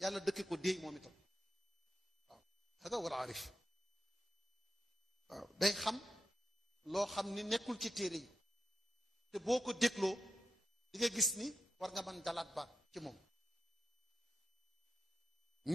yàlla dëkk ko déey moom itam hada wal waaw day xam loo xam ni nekkul ci téere yi te boo ko dégloo di nga gis ni war nga mën dalaat baat ci moom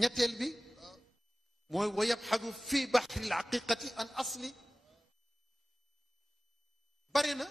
ñetteel bi mooy wa yabxadu fi baxri lhaqiqati an asli bari na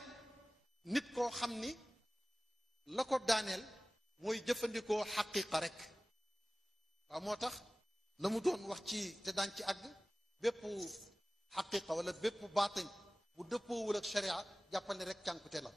nit koo xam ni la ko daaneel mooy jëfandikoo xaqiqa rek waaw moo tax doon wax ci te daan ci àgg bépp xaqiqa wala bépp baatin bu dëppoowul ak sharia jàppal ne rek cànkute la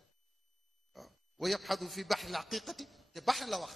waaw wa fi baxri lhaqiqati te baxr la wax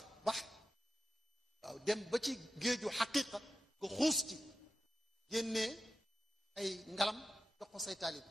ngalam jox ko say taalib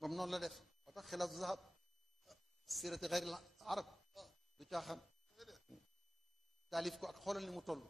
moom noonu la def moo tax xilaaf zahab sirati xeyr al arab du caaxaan taalif ko ak xoolal ni mu toll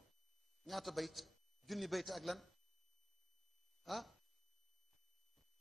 ñaata bayt junni bayt ak lan ah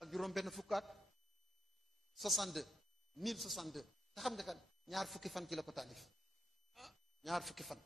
ak juróom benn fukkaat 62 1062 te xam nga kan ñaar fukki fan ci la ko taalif fan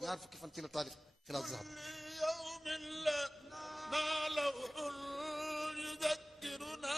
ñaar fukki fan ci la taalif xilaaf zahab يوم من لنا لوح يذكرنا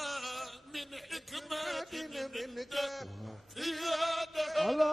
من حكمة منك في هذا على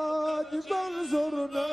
جبل زرنا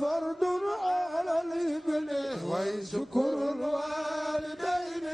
فرد على الابن ويشكر الوالدين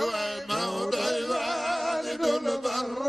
ومولى الوالد البر.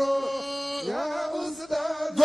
يا أستاذ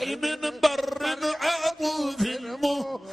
رحم بر عطوف مغيث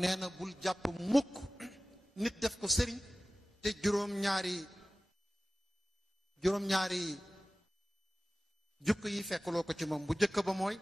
نانا بول جاب موك نيت داف كو سيرن تي جوروم نياري جوروم نياري جوك يي فيكلوكو تي موم بو جيك با موي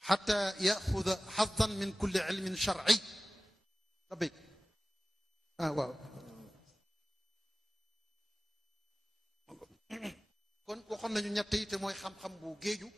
حتى ياخذ حظا من كل علم شرعي طبي آه واو كون واخون نانيو نياتي تي موي خام خام بو گيجو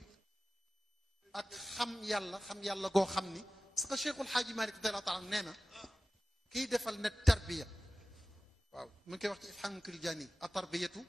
اك خام يالا خام يالا گو خامني kiy defal ne tarbiya waaw mu ngi koy wax ci ifhaam kirjaani a tarbiyatu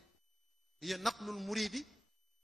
hiya naqlul muridi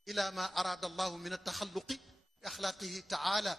ila ma arada allahu min altaxalluqi bi axlaaqihi taala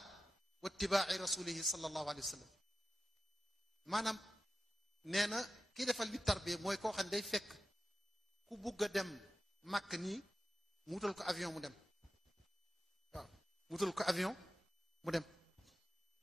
wa itibaaci rasulihi sallallahu alayhi wa sallam maanaam nee na kiy defal li tarbiya mooy koo xam ne day fekk ku bugg a dem màkk nii mu wutal ko avion mu dem waaw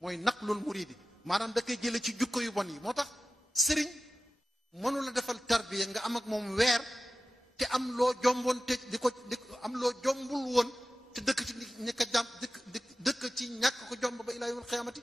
mooy naqlul muridi maanaam da koy jële ci jukko yu bon yi moo tax sëriñ mënula defal tarbiya nga am ak moom weer te am loo jomboon te di ko di am loo jombul woon te dëkk ci ñi ko jàm dëkk ci ñàkk ko jomb ba ilaa yawmal xiyaamati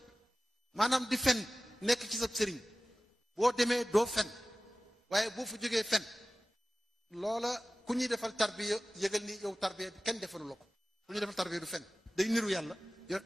maanaam di fen nekk ci sa sëriñ boo demee doo fen waaye boo fa jógee fen loola ku ñuy defal tarbiya yëgal ni yow tarbiya kenn defalu la ko ku ñuy defal tarbiya du fen day niru yàlla.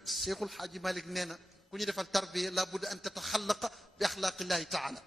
Cheikhul Xaaji Malik nee na كوني ديفال التربيه لابد ان تتخلق باخلاق الله تعالى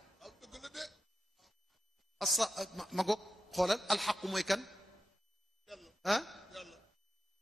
الص ما قول الحق مويكن ها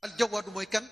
الجواد مويكن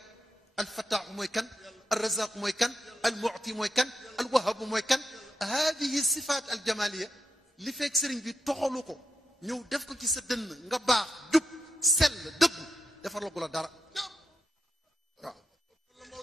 الفتاح مويكن الرزاق مويكن المعطي مويكن الوهاب مويكن هذه الصفات الجماليه اللي فيك سيرن بي تخلوكو نيو ديفكو كي سدن nga bax djub sel deug defar la gula dara.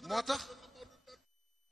Motax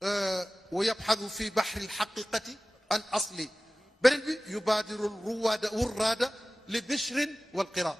آه، ويبحث في بحر الحقيقة الأصلي. بل يبادر الرواد والراد لبشر والقراء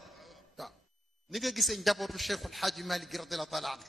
نيجي غيس نجابور الشيخ الحاج مالك رضي الله تعالى عنه.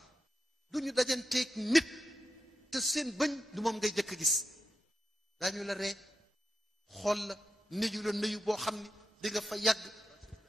دوني داجن تيك نيت تسين بن دو موم غاي جيك غيس دانيو لا ري. خول نيجو لو نيو بو خامني. ديغا فا ياغ.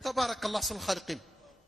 تبارك الله سبحانه الخالقين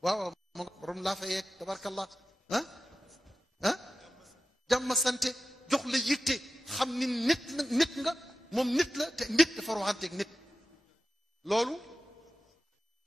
واو روم لا فا تبارك الله. ها؟ ها؟ جام سانتي. Jox la yitte xam ni nit nit nga moom nit la te nit dafa waxanteeg nit loolu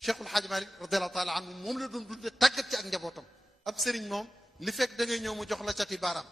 cheikhul xaaji malik radiallahu taala anhu moom la doon dunde tàggat ci ak njabootam ab sëriñ moom li fekk da ngay ñëw mu jox la cati baaraam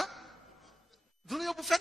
ah du la yóbbu fen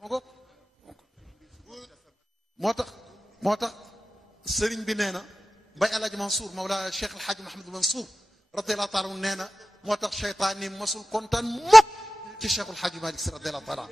moo ko moo tax moo tax sëriñ bi nee na bay alaaji mansour mawla cheikh alxaaji mahamadou mansour radiallahu taala anhu nee na موتاخ شيطاني مسل كونتان موك كي شيخ الحاج مالك سر الله طلع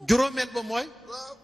جروميل بموي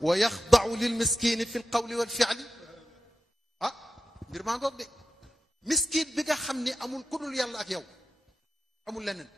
ويخضع للمسكين في القول والفعل. ها؟ دير ما مسكين بيغا خمني أمول كودول يالا أك ياو. أمول لنن.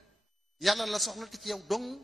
يالا لا سخنا تي ياو دون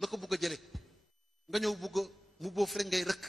لا كو بوغا جيلي nga ñew bëgg mu bo fere ngay rëkk.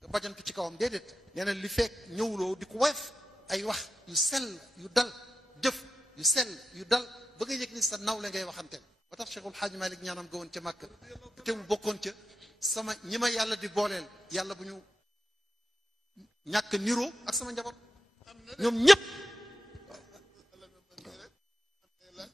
nga bajan ci kawam dedet neena li fek ñewulo di wef ay wax yu sell yu dal jëf yu sell yu dal ba nga yëg ni sa nawle ngay waxanteel. Ba tax Cheikhul Xaaji Malik ñaanam ga woon ca Màkka te mu bokkoon ca sama ñi yàlla di booleel yàlla bu ñu ñàkk niroo ak sama njaboot. Ñoom ñépp.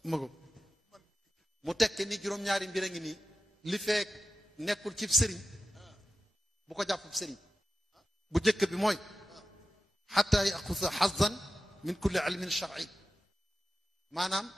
Ma ko. Mu tekke ni juróom-ñaari mbir a ngi nii li feek nekkul ci sëriñ bu ko jàpp sëriñ. Bu jëkk bi mooy حتى يأخذ حظا من كل علم شرعي. مانام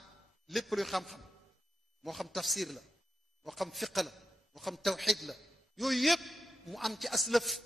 لب لو خم خم. مو خم تفسير لا وخم فقه لا وخم توحيد لا يويب مو أم تي أسلف.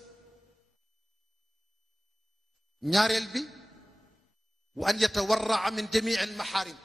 نياريل بي. وأن يتورع من جميع المحارم.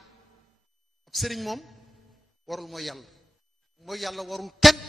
سيرين موم. ورول مو يالا. مو يالا ورول كين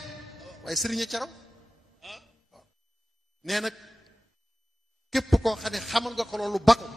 وأي سيرين képp koo xam ne xamal nga ko loolu ba ko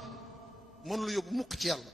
mën lu yóbbu mukk ci yàlla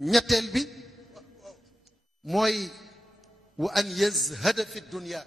ñetteel bi mooy wa an yazhada fi dunia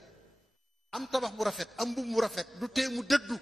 am tabax mu rafet am mbub mu rafet du tee mu dëddu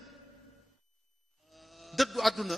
dëddu àdduna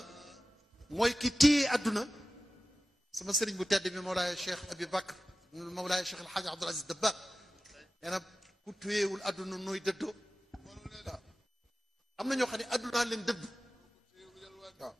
mooy ki téye àdduna sama sëriñ bu tedd bi Mawlaaya Cheikh Abi Bakr Mawlaaya Cheikh El Hadj Abdoul Aziz Dabakh nee na ku téyewul àdduna nooy dëddoo waaw am na ñoo xam ne àdduna leen dëdd. Waaw.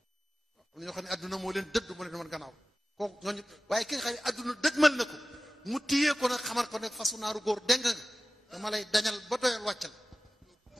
Am na ñoo xam ne àdduna moo leen dëdd moo leen mën gannaaw. Kooku ñooñu waaye ki nga xam ne àdduna dëgmal na ko mu téye ko nag xamal ko ne fasu naaru góor dégg nga dama lay dañal ba doyal wàccal.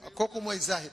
Waaw kooku mooy zahid.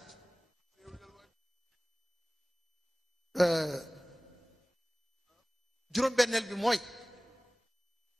Juróom-benneel bi mooy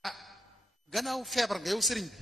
ah gannaaw feebar nga yow sëriñ bi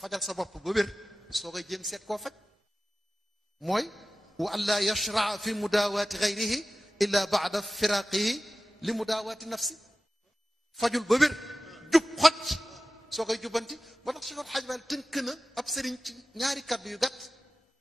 fajal sa bopp ba wér soo koy jéem seet koo faj. Mooy وأن لا يشرع في مداواة غيره إلا بعد فراقه لمداواة النفس فجل ببر جب خط سوغي جبنتي بلغ شغل حاج بال تنكنا أب سرين نياري كاد يغات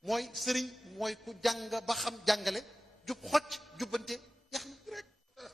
موي سرين موي كو جانغ بخم جانغل جب خط جبنتي يخم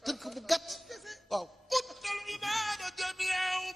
تنك بغات واو. قتل عباد جميعهم.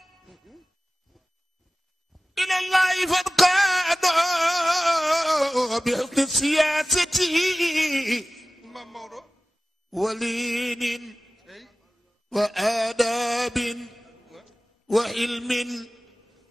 إلى الله فانقادوا بحسن سياسته ولين وآداب وحلم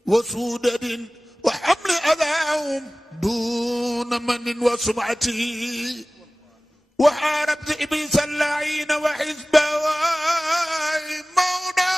وسودد وحمل أذاهم دون من وسمعته وحاربت إبليس اللعين وحزبه مونا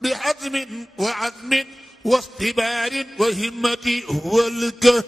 بحزم وعزم. واصطبار وهمة هو الكهف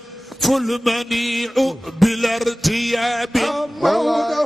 المنيع بلا ارتياب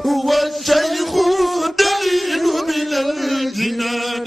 هو الشيخ دليل من الجنان.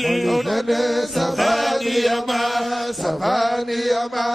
سباني ما سباني ما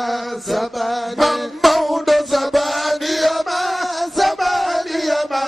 سباني مولى سباني ما سباني ما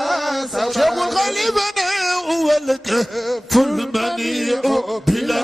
شيخ سباني هو الكهف المنيع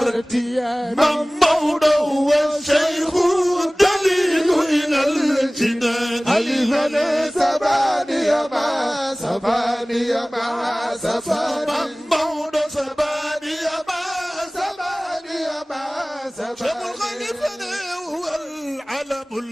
الارتياب من مولى والشيخ دليل إلى الجنان. أيها سباني ما سباني ما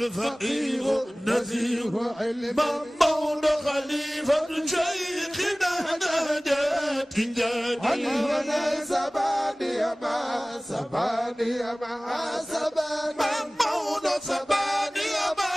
الفقير نزيه علم مولى خليفة شيخنا نجاة جاني أنا سباني مع سباني مع سباني. مولى سباني ما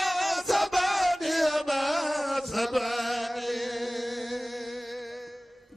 سباني ما سباني.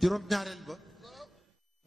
juróom ñaareel ba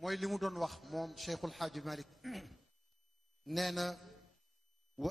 mooy li mu doon wax moom cheikhul xaaji malik nee na wa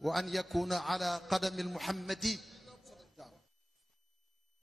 وأن يكون على قدم المحمدي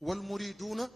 والمريدون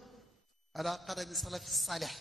على قدم السلف الصالح.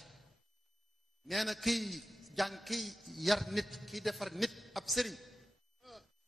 نانا كي جان كي ير نت كي دفر نت أبسري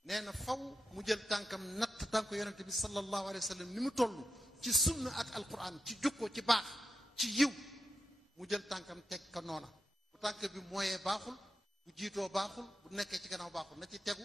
نانا فو مجل تانكم نت تانكو يرن تبي صلى الله عليه وسلم. نمتولو تي سنة أك القرآن تي جوكو تي باخ تي يو. مجل تانكم تك كنونا. تانك بي موية باخل بجيتو باخل بنكي تيكناو باخل. نتي تيكو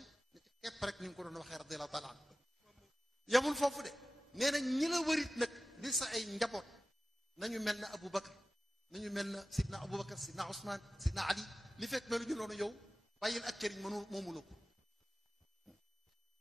képp rek ni nga ko doon waxee radiallahu taala an yamul foofu de nee na ñi la wërit nag di sa ay njaboot nañu mel na Abu Bakar nañu mel na sidna Abu Bakar sidna Ousmane sidna Ali li fekk melu ñu noonu yow bàyyil ak cëriñ mënu moomuloo ko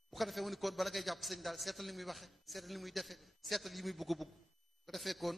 bu ko defee mu ni koon bala ngay jàpp sëñ daal seetal li muy waxe seetal li muy defe seetal yi muy bugg a bugg ko defee koon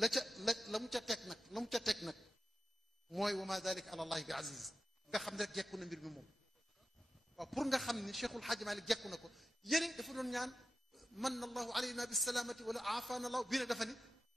la ca la la mu ca teg nag la mu ca teg nag mooy wa ma dalika ala allahi bi aziz nga xam ne rek jekku na mbir mi moom waaw pour nga xam ni cheikhul xaaji malik jekku na ko yéen dafa doon ñaan man allahu alayna bi salaamati wala aafana allah bii ne dafa ni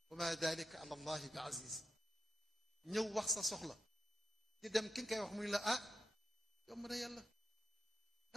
wa ma dalika ala allahi bi aziz ñëw wax sa soxla di dem ki nga koy wax muy la ah yomb na yàlla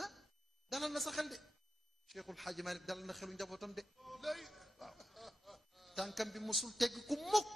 ah dalal na sa xel de cheikhul xaaji malik dalal na xelu njabootam de waaw tànkam bi mosul tegg ku mukk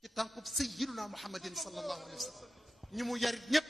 ci tànkub sayyiduna muhammadin sallallahu alayhi wa sallam ñi mu yarit ñépp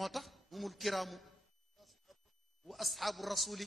موتاخ؟ هم الكرام وأصحاب الرسول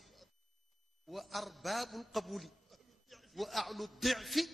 وأرباب القبول واعلى الضعف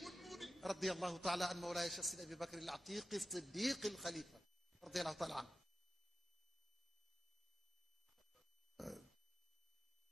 رضي الله تعالى عن مولاي شخص أبي بكر العتيق الصديق الخليفة رضي الله تعالى عنه.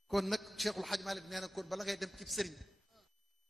كون نك شيخ الحاج مالك نانا كون بلا غير دم كيف سرين.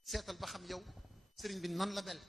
سيت البخم يو سرين بن نان لابل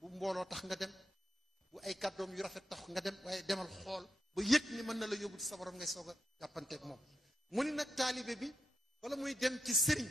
بومبولو تخ ندم واي كادوم يرافق تخ ندم وأي دم الخول ba yëg ni mën na la yóbbu ci sa ngay soog a jàppanteeg moom. mu ni nag taalibe bi wala muy dem ci sëriñ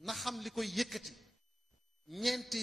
na xam li koy yëkkati. ñeenti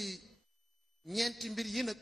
ñeenti mbir yi nag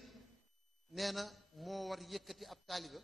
nee na moo war yëkkati ab taalibe.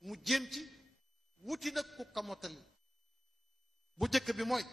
mu jéem ci wuti nag ku kamotali bu jëkk bi mooy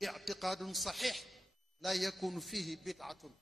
ictiqaadun saxiix laa yakunu fihi bidaatun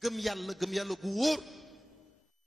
gëm yàlla gëm yàlla gu wóor.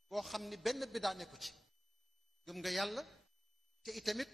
Koo xam ni benn bidaa nekku ci gëm nga yàlla te itamit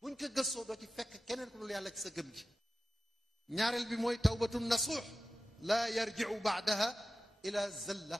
buñ ko gëstoo doo ci fekk keneen ku dul yàlla ci sa gëm gi ñaareel bi mooy tawbatun nasuux laa yarjicu baadaha ila zalla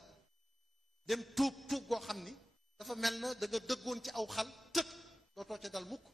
dem tuub tuub goo xam ni dafa mel na da nga dëggoon ci aw xal tëg dootoo ca dal mukk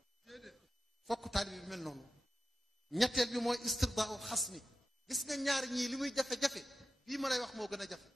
fokk taalibi bi mel noonu ñetteel bi mooy istirdaau xas mi gis nga ñaar ñii li muy jafe-jafe bii ma lay wax moo gën a jafe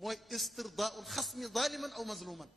موي استرضاء الخصم ظالما أو مظلوما.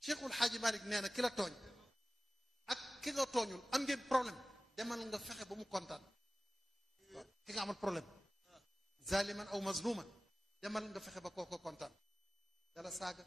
شيخ الحاج مالك نانا كلا توني أك كيغا تونيول أم جي بروبليم ديمال nga fexé bamu kontan ki nga amul problème. ظالما أو مظلوما. ديمال nga fexé ba koko kontan دالا ساغا.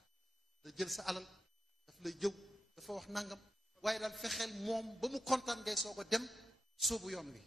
دا جيل سا علال دا فلي جيو. دا فا واخ نانغام. واي دال فخيل موم بامو كونتان جاي سوغو ديم صوبو يوم بي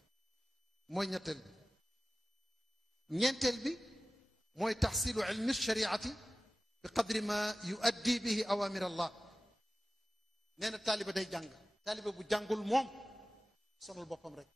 موي نياتل بي. نياتل بي موي تحصيل علم الشريعة بقدر ما يؤدي به أوامر الله. نين الطالب داي جانغ. طالب بو جانغول موم. سونول بوبام رك.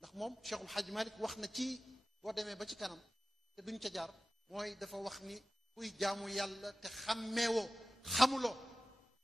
داخ شيخ الحاج مالك واخنا تي بو ديمي با تي كانام. موي دافا واخني كوي جامو يالا تي خاميو.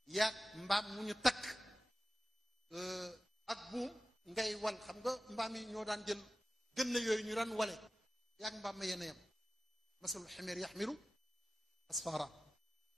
يا مبام مو ني تك ا أه، اك بو ngay wan xam nga mbami ñoo yaag mbaam ma yenn yam masalul ximeer yaxmilu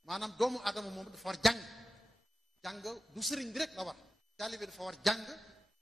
maanaam doomu aadama moom dafa war jàng. Jàng du sëriñ bi rek la war. Taalibe dafa war jàng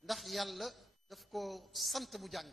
ndax yàlla daf ko sant mu jàng.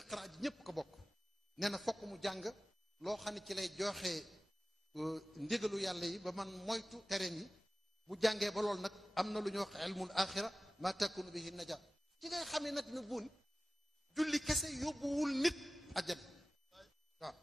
Iqra ji ñépp ko bokk. Nee na fokk mu jàng loo xam ne ci lay joxe ndigalu yàlla yi ba man moytu terrain yi. Bu jàngee ba loolu nag am na lu ñuy wax ilmul axira ma takunu bihi naja ci ngay xamee nag ne buun julli kese yóbbuwul nit حجم طيب.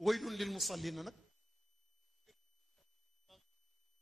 ويل للمصلين نك.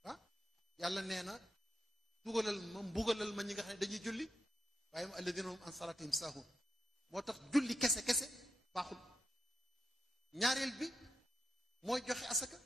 ها؟ يالا نينا. دوغالال مام بوغالال ما نيغا خاني داني جولي. وايم الذين هم ان صلاتهم ساهون. موتاخ جولي كسه كسه باخول. نياريل بي موي جوخي اسكا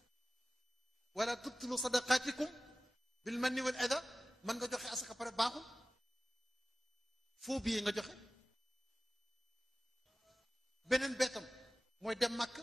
ولا تبطلوا صدقاتكم بالمن والأذى. من نجوخي اسكا بار باخول. فو بي نجوخي beneen beetam mooy dem màkk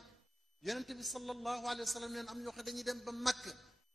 yonente bi sallallahu alayhi wa sallam neen am ñoo xam dañuy dem ba màkk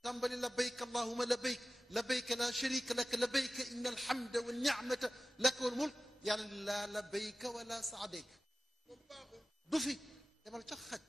tàmbali labayk allahuma labayk labayk la sharika laka labayk inna alhamda wa nicmata laka wal mulk yàlla laa labayka wala saadayk du fi demal ca xaj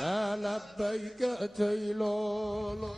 لا لبيك تيلولو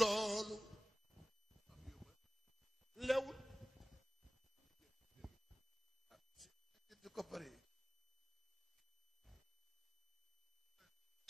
loolu lewul ko pare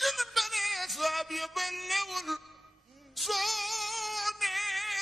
jël beneen saab ya ba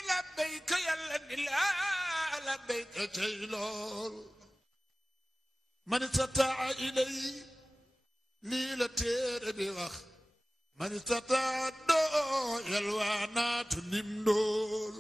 lewul soo nee labbayka yàlla ni laa labbayka cey loolu man istataa ilay lii la téere bi wax man istataa doo yalwaanaatu nim dool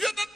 yonen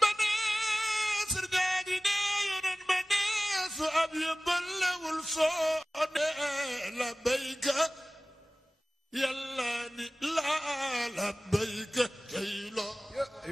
loo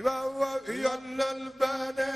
waaw yonnal bane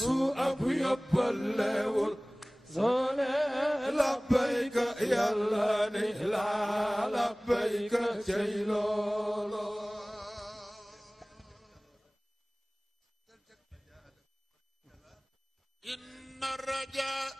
su ab yóbbalewul soone labbayka yàlla ni laa labbayka cey loolo إن الرجاء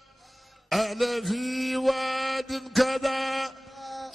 ألا في واد كذا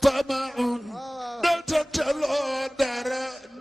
طمع لو تتلو دار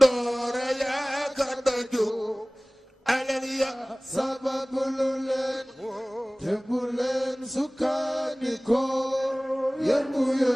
دور يا كدجو yëngu ya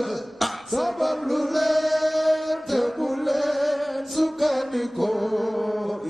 sababu lu leen te bu leen sukkandiku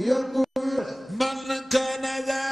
yëngu ya من كان ذا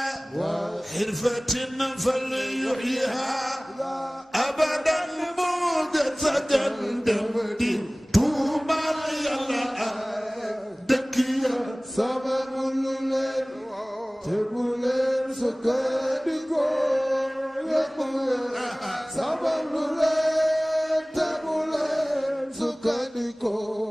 حرفة فليحيها أبدا مودة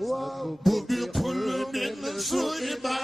تسب بكل من سوء ما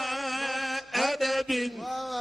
أدب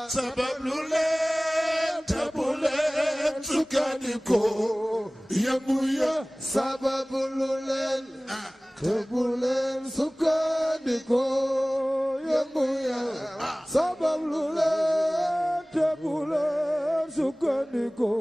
سبب لولين تبولين سكانكو يمويا sababu lu leen te bu leen sukkandiku yëngu ya sababu lu leen te bu leen sukkandiku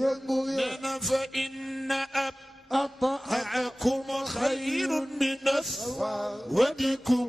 yëngu ya نانا فإن أب ata أعكم خير من أسودكم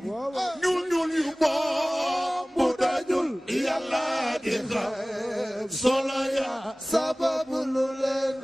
ñul ñul yu moom bu dajul yàlla di xam solo ya sababu lu leen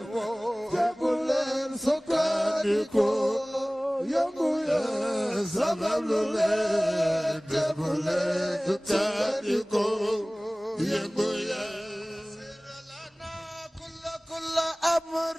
te bu leen sukkandiku yëngu ya sababu lu leen te bu leen sukkandiku yëngu ya كل كل أمر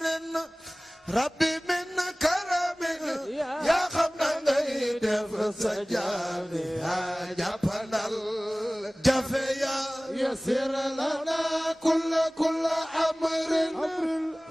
ربي من كرم يا خبنا ديت في السجاد يا جفن الجفيا يسير لنا كل كل حمر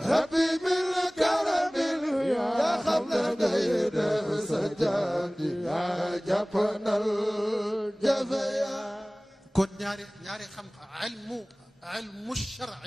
ربي من كرم يا خبنا ديت في السجاد يا جفن الجفيا كن ياري ياري خم علم علم الشرع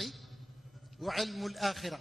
وعلم الآخرة.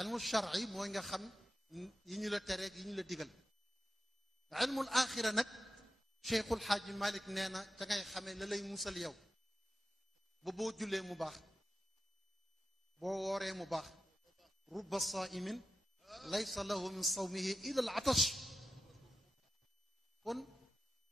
Ilmu shar'i mooy nga xam yi ñu la tere yi ñu la digal ilmu al-axira nag Cheikhul Xaaji Malik nee na ca ngay xamee la lay musal yow ba boo jullee mu baax boo wooree mu baax rubba saimin laysa lahu min sawmihi illa al atash kon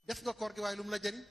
def nga koor gi waaye lu mu la jëriñ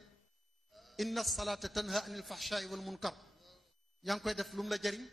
inna salata tanha anil fahshaai wal munkar yaa ngi koy def lu mu la jëriñ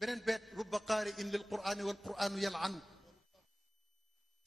benen bet رب قارئ in lil qur'an wal qur'an yal'an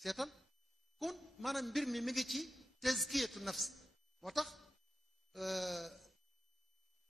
setan kun manam mbir mi mi ngi ci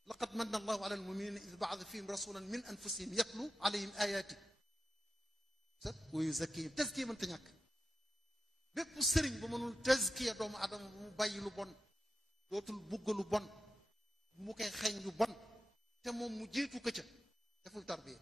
لقد من الله على المؤمنين إذ بعض فيهم رسولا من أنفسهم يتلو عليهم آياتي. ويزكيهم. تزكية من تنياك. بيب سيرن بو مانول تزكية دوم آدم بو باي لو بون. دوتول بوغ لو بون. موكاي خاني لو بون. تا موم مو كتا دافو تربية.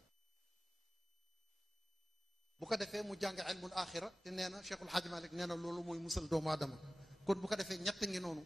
Bu ko defee mu jàng ilmul axira te nee na Cheikhul Hadj Malick nee na loolu mooy musal doomu adama kon bu ko defee ñett ngi noonu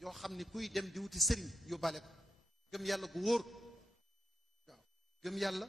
yoo xam ni kuy dem di wuti sëriñ yóbbaale ko gëm yàlla gu wóor waaw gëm yàlla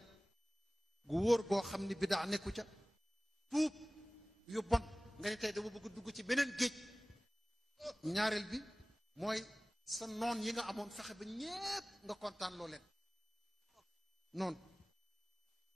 gu wóor goo xam ni bidaa nekku ca tuub yu bon nga ni tey dama bëgg dugg ci beneen géej ñaareel bi mooy sa noon yi nga amoon fexe ba ñépp nga kontaan loo leen noonu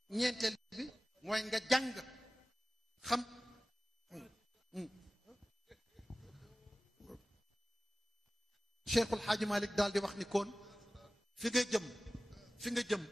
ñeenteel bi mooy nga jàng xam Cheikhul Xaaji Malik daal di wax ni kon fi nga jëm fi nga jëm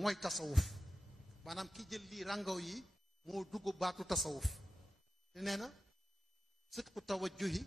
mooy tasawuf maanaam ki jël lii rangaw yi moo dugg baatu tasawuf nee na sidqu tawajjuhi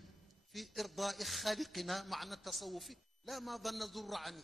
fi irdaai xaaliqina maana tasawufi la ma danna zurraani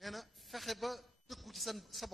nee na fexe ba dëggu ci sa sa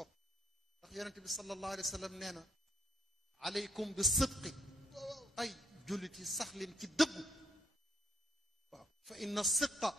sax leen ci dëggu waaw fa inna sidqa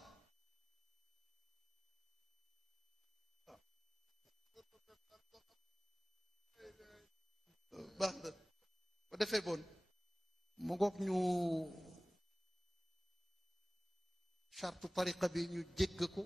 baax na ba defee boon mu ngoog ñu chartu tariqa bi ñu jégg ko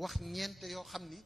wax ñeente yoo xam ni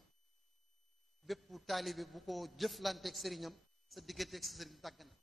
bépp taalibe bu ko jëflanteeg sëriñam sa digganteeg sa sëriñ dàgg na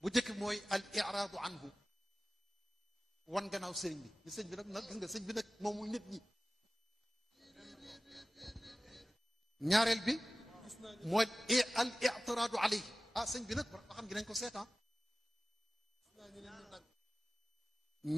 bu jëkk mooy al iraadu anhu wan gannaaw sëriñ bi ni bi nag gis nga sëñ bi nag moomul nit ñi ñaareel bi mooy al itiraadu alayhi ah sëñ bi nag ba xam gi nañ ko seetaan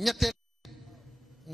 ñetteel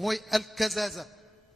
mooy al kazaza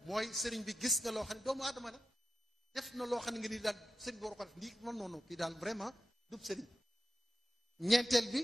mooy sëriñ bi gis nga loo xam ne doomu aadama la def na loo xam ne nga ni daal sëriñ bi war ko def lii man noonu kii daal vraiment dub sëriñ ñeenteel bi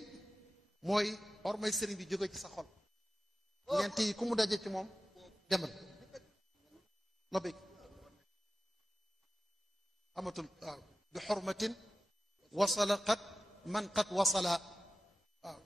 mooy ormay sëriñ bi jóge ci sa xol ñeent yi ku mu ci moom demal la bëgg bi xormatin wasala qad man qad wasala waaw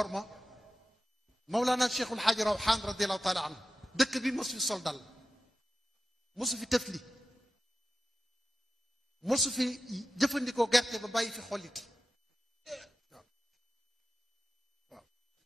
orma Mawlana Cheikhul Xaaji Rawxaan radiallahu taala anhu دك بي مصفي صلدال مصفي تفلي مصفي جفنديكو غيرتي باباي في خوليتي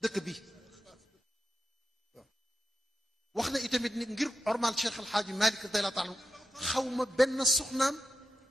دك بي واخنا ايتاميت نغير عرمال شيخ الحاج مالك رضي الله تعالى خاوما بن سخنام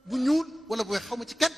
بو نيول ولا بو خاوما تي كان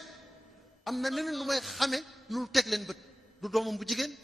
امنا نين لوماي خامي نول تك لين بت دو دومم بو جيجن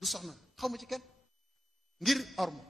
دو سخنام خاوما تي كان غير عرمال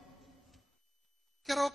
كروك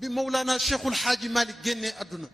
بمولانا الشيخ الحاج مالك جيني أدنى.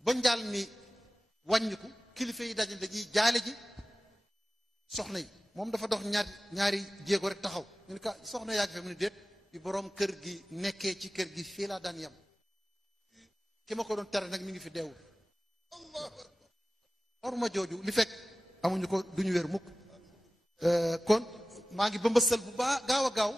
بنجال مي وانيكو. كلفة يداجي لجي جالجي سخني. موم دفا دوخ نيار نياري جيغور تخاو نيكا سخنا ياك فمن ديت. بي بروم كير جي نيكي سي كير جي فيلا دان يام. كيما كو دون تار نك ميغي في ديو. الله أكبر. أورما جوجو. لي فك امو نيو كو دونيو وير موك. ا كون maa ngi bëmbësal bu baa gaaw a gaaw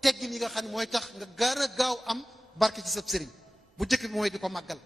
teggin yi nga xam ne mooy tax nga gaar a gaaw am barke ci sab sëriñ. Bu jëkk bi mooy di ko màggal.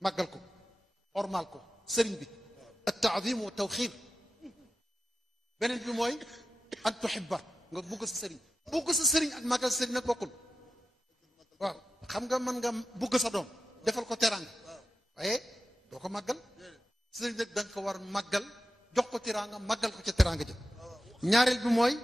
Màggal ko. Ormal ko. Sëriñ bi. At taadim wa tawxiir beneen bi mooy an tuhibba. Nga bugg sa sëriñ. Bugg sa sëriñ ak màggal sa sëriñ nag bokkul. Waaw. Xam nga mën nga bugg sa doom. Defal ko teraanga. Waaye doo ko màggal. Sëriñ nag da ko war màggal. Jox ko teraanga màggal ko ca teraanga ja. Ñaareel bi mooy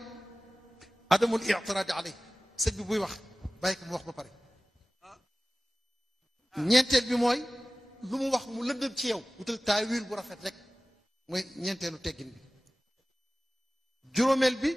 adamul itiraadi alay sëñ bi buy wax bàyyi ko mu wax ba pare. ñeenteel bi mooy lu mu wax mu lëndëm ci yow wutal taawil bu rafet rek mooy ñeenteelu teggin bi. juróomeel bi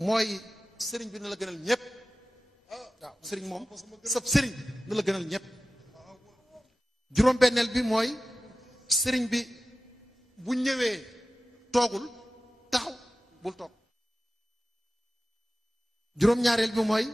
mooy sëriñ bi na la gënal ñépp. waaw moom sab la gënal ñépp. juróom-benneel bi mooy sëriñ bi bu ñëwee toogul bul toog juróom-ñaareel bi mooy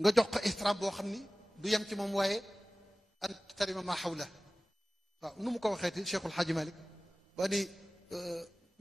nga jox ko ihtiram boo xam ni du yem ci moom waaye an tarima ma xawla waaw nu mu ko waxeeti cheikhul xaaji malik ba ni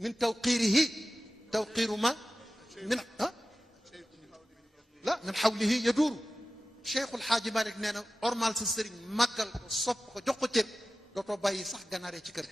min tawqirihi tawqiru ma min ah la min xawlihi yaduuru cheikhul xaaji malik nee na ormal sa sëriñ màggal ko sopp ko jox ko cër dootoo bàyyi sax ganaaree ci kër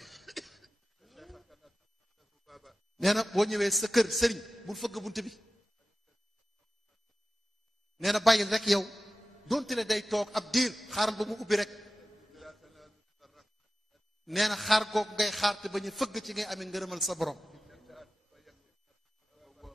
nee na boo ñëwee sa kër sëriñ bul fëgg bunt bi. Nee na bàyyil rek yow donte na day toog ab diir xaaral ba mu ubbi rek. Nee na xaar googu ngay xaar te ba ñu fëgg ci ngay amee ngërëmal sa borom.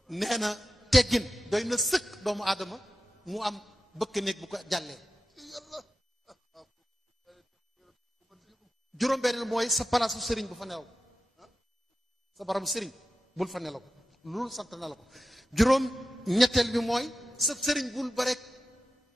Nee na teggin doy na sëkk doomu aadama mu am bëkk néeg bu ko jàllee. Juróom-benn mooy sa palaasu sëriñ bu fa nelaw sa borom sëriñ. Bul fa nelaw loolu sant na la ko. Juróom ñetteel bi mooy sa sëriñ bul ba rek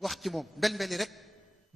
wax ci moom mbel mbeli rek.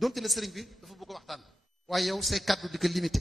Donte la sëriñ bi dafa bëgg waxtaan. Waaye yow say kàddu di ko limité.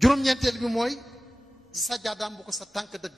Juróom-ñeenteel bi mooy sajjaadaam bu ko sa tànk dëgg.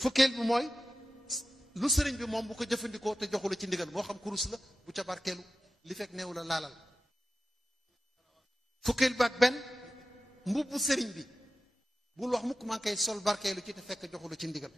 Fukkeel bi mooy lu sëriñ bi moom bu ko jëfandikoo te joxula ci ndigal moo xam kurus la bu ca barkeelu li fekk neewu la laalal. Fukkeel bi ak benn mbubbu sëriñ bi. Bul wax mukk maa koy sol barkeelu ci te fekk joxulu ci ndigal.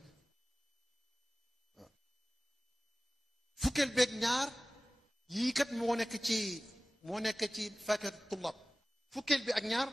fukkeel beeg ñaar yii kat moo nekk ci moo nekk ci fakat tullab fukkeel bi ak ñaar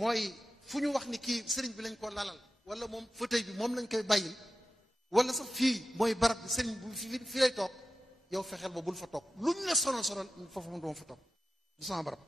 mooy fu ñu wax ni kii sëriñ bi lañ ko lalal wala moom fauteuil bi moom lañ koy bàyyil wala sax fii mooy barab bi sëriñ bu fi lay toog yow fexeel ba bul fa toog. Lu ñu la sonal sonal foofu moom duma fa toog. Du sama barab.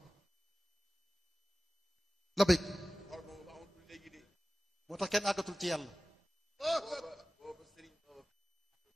La béy ci yàlla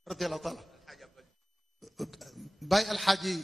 radiallahu taala bàyyi alxaaji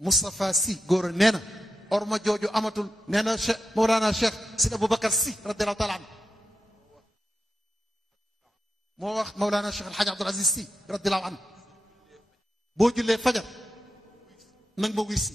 Moustapha Sy góor a nee na orma jooju amatul nee na Cheikh Mawlana Cheikh Sidi Aboubacar Sy radiallahu taala anhu moo wax Mawlana Cheikh alxaaji Abdul Aziz Sy radiallahu anhu boo jullee fajar nang ma wuy si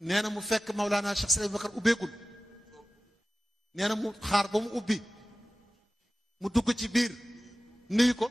nee na mu fekk Mawlana Cheikh Sidi ubbeegul nee na mu xaar ba mu ubbi. Mu dugg ci biir. Nuyu ko.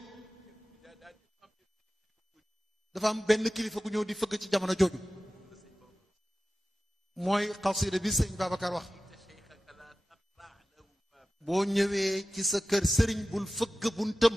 Dafa am benn kilifa gu ñëw di fëgg ci jamono jooju. Mooy xasida bi sëriñ Babacar wax. Boo ñëwee ci sa kër sëriñ bul fëgg buntam.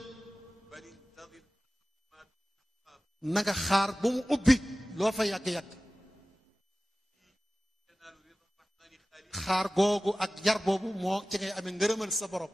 Na nga xaar ba mu ubbi. Loo fa yàgg-yàgg xaar googu ak yar boobu moo ci ngay amee ngërëmal sa borom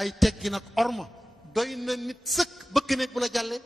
ay teggi nag orma doy na nit sëkk bëkk nekk bu la jàllee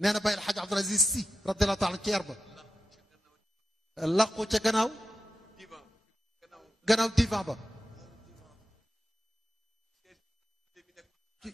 nee na bàyyil xaj Abdul Aziz Si radiallahu taala ci yar ba làqu ca gannaaw gannaaw divan ba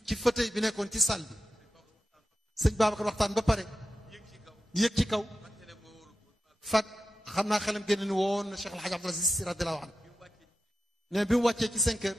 ci fauteuil bi nekkoon ci salle bi sëñ Babacar waxtaan ba pare yéeg ci kaw fat خمنا خلم جن نون شيخ الحاج عبد العزيز رضي الله عنه. نعم، نبي بيم واتي كي سنكر.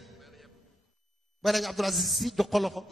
بلا عبد العزيز سي دو قلوخو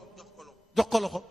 دو قلوخو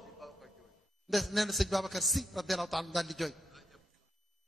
ده نين نعم، سيج بابا كر سي رضي الله تعالى دالي جوي.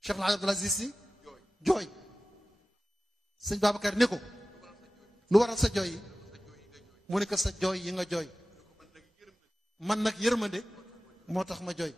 شيخ الحاج عبد العزيز سي جوي. سيج بابا كر نيكو. لو ورا سا جوي. مونيك سا جوي ييغا جوي. man nak yermande motax ma joy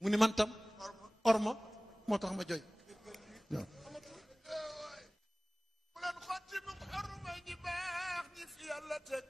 muni man tam orma تد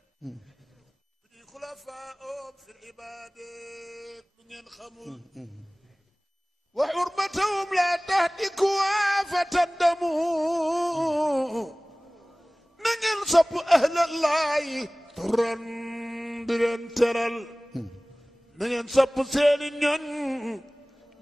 وحرمتهم لا تهدك فتندموا من ينصب أهل الله ترا درن ترل من ينصب سالنا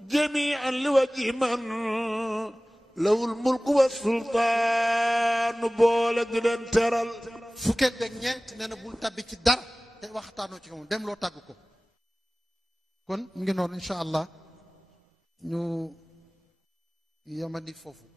جميعا لوجه من. له الملك والسلطان بولد درن ترل فكيت ديك نيت نانا بول تابي سي دار تي واختانو سي كون ديم لو تاغو كو كون نغي نون ان شاء الله نو يامدي فوفو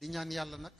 دي نيان يالا نك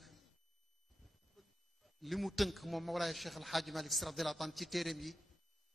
ليمو تنك موم مولاي الشيخ الحاج مالك سر الدين عطان سي تيرم يي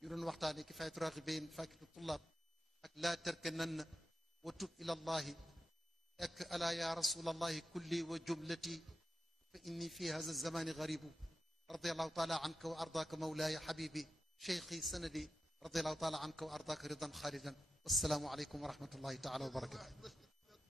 يورون واختاني كفايه راغبين فاكت الطلاب اك لا تركنن وتب إلى الله اك الا يا رسول الله كلي وجملتي فاني في هذا الزمان غريب radia allahu taala canka waardaaka mawlaaya xabiibii shaykhii sanadii radia allahu taala canka waardaaka ridan khaalidan wassalaamu calaykum waraxmat allahi tacala wbarakatu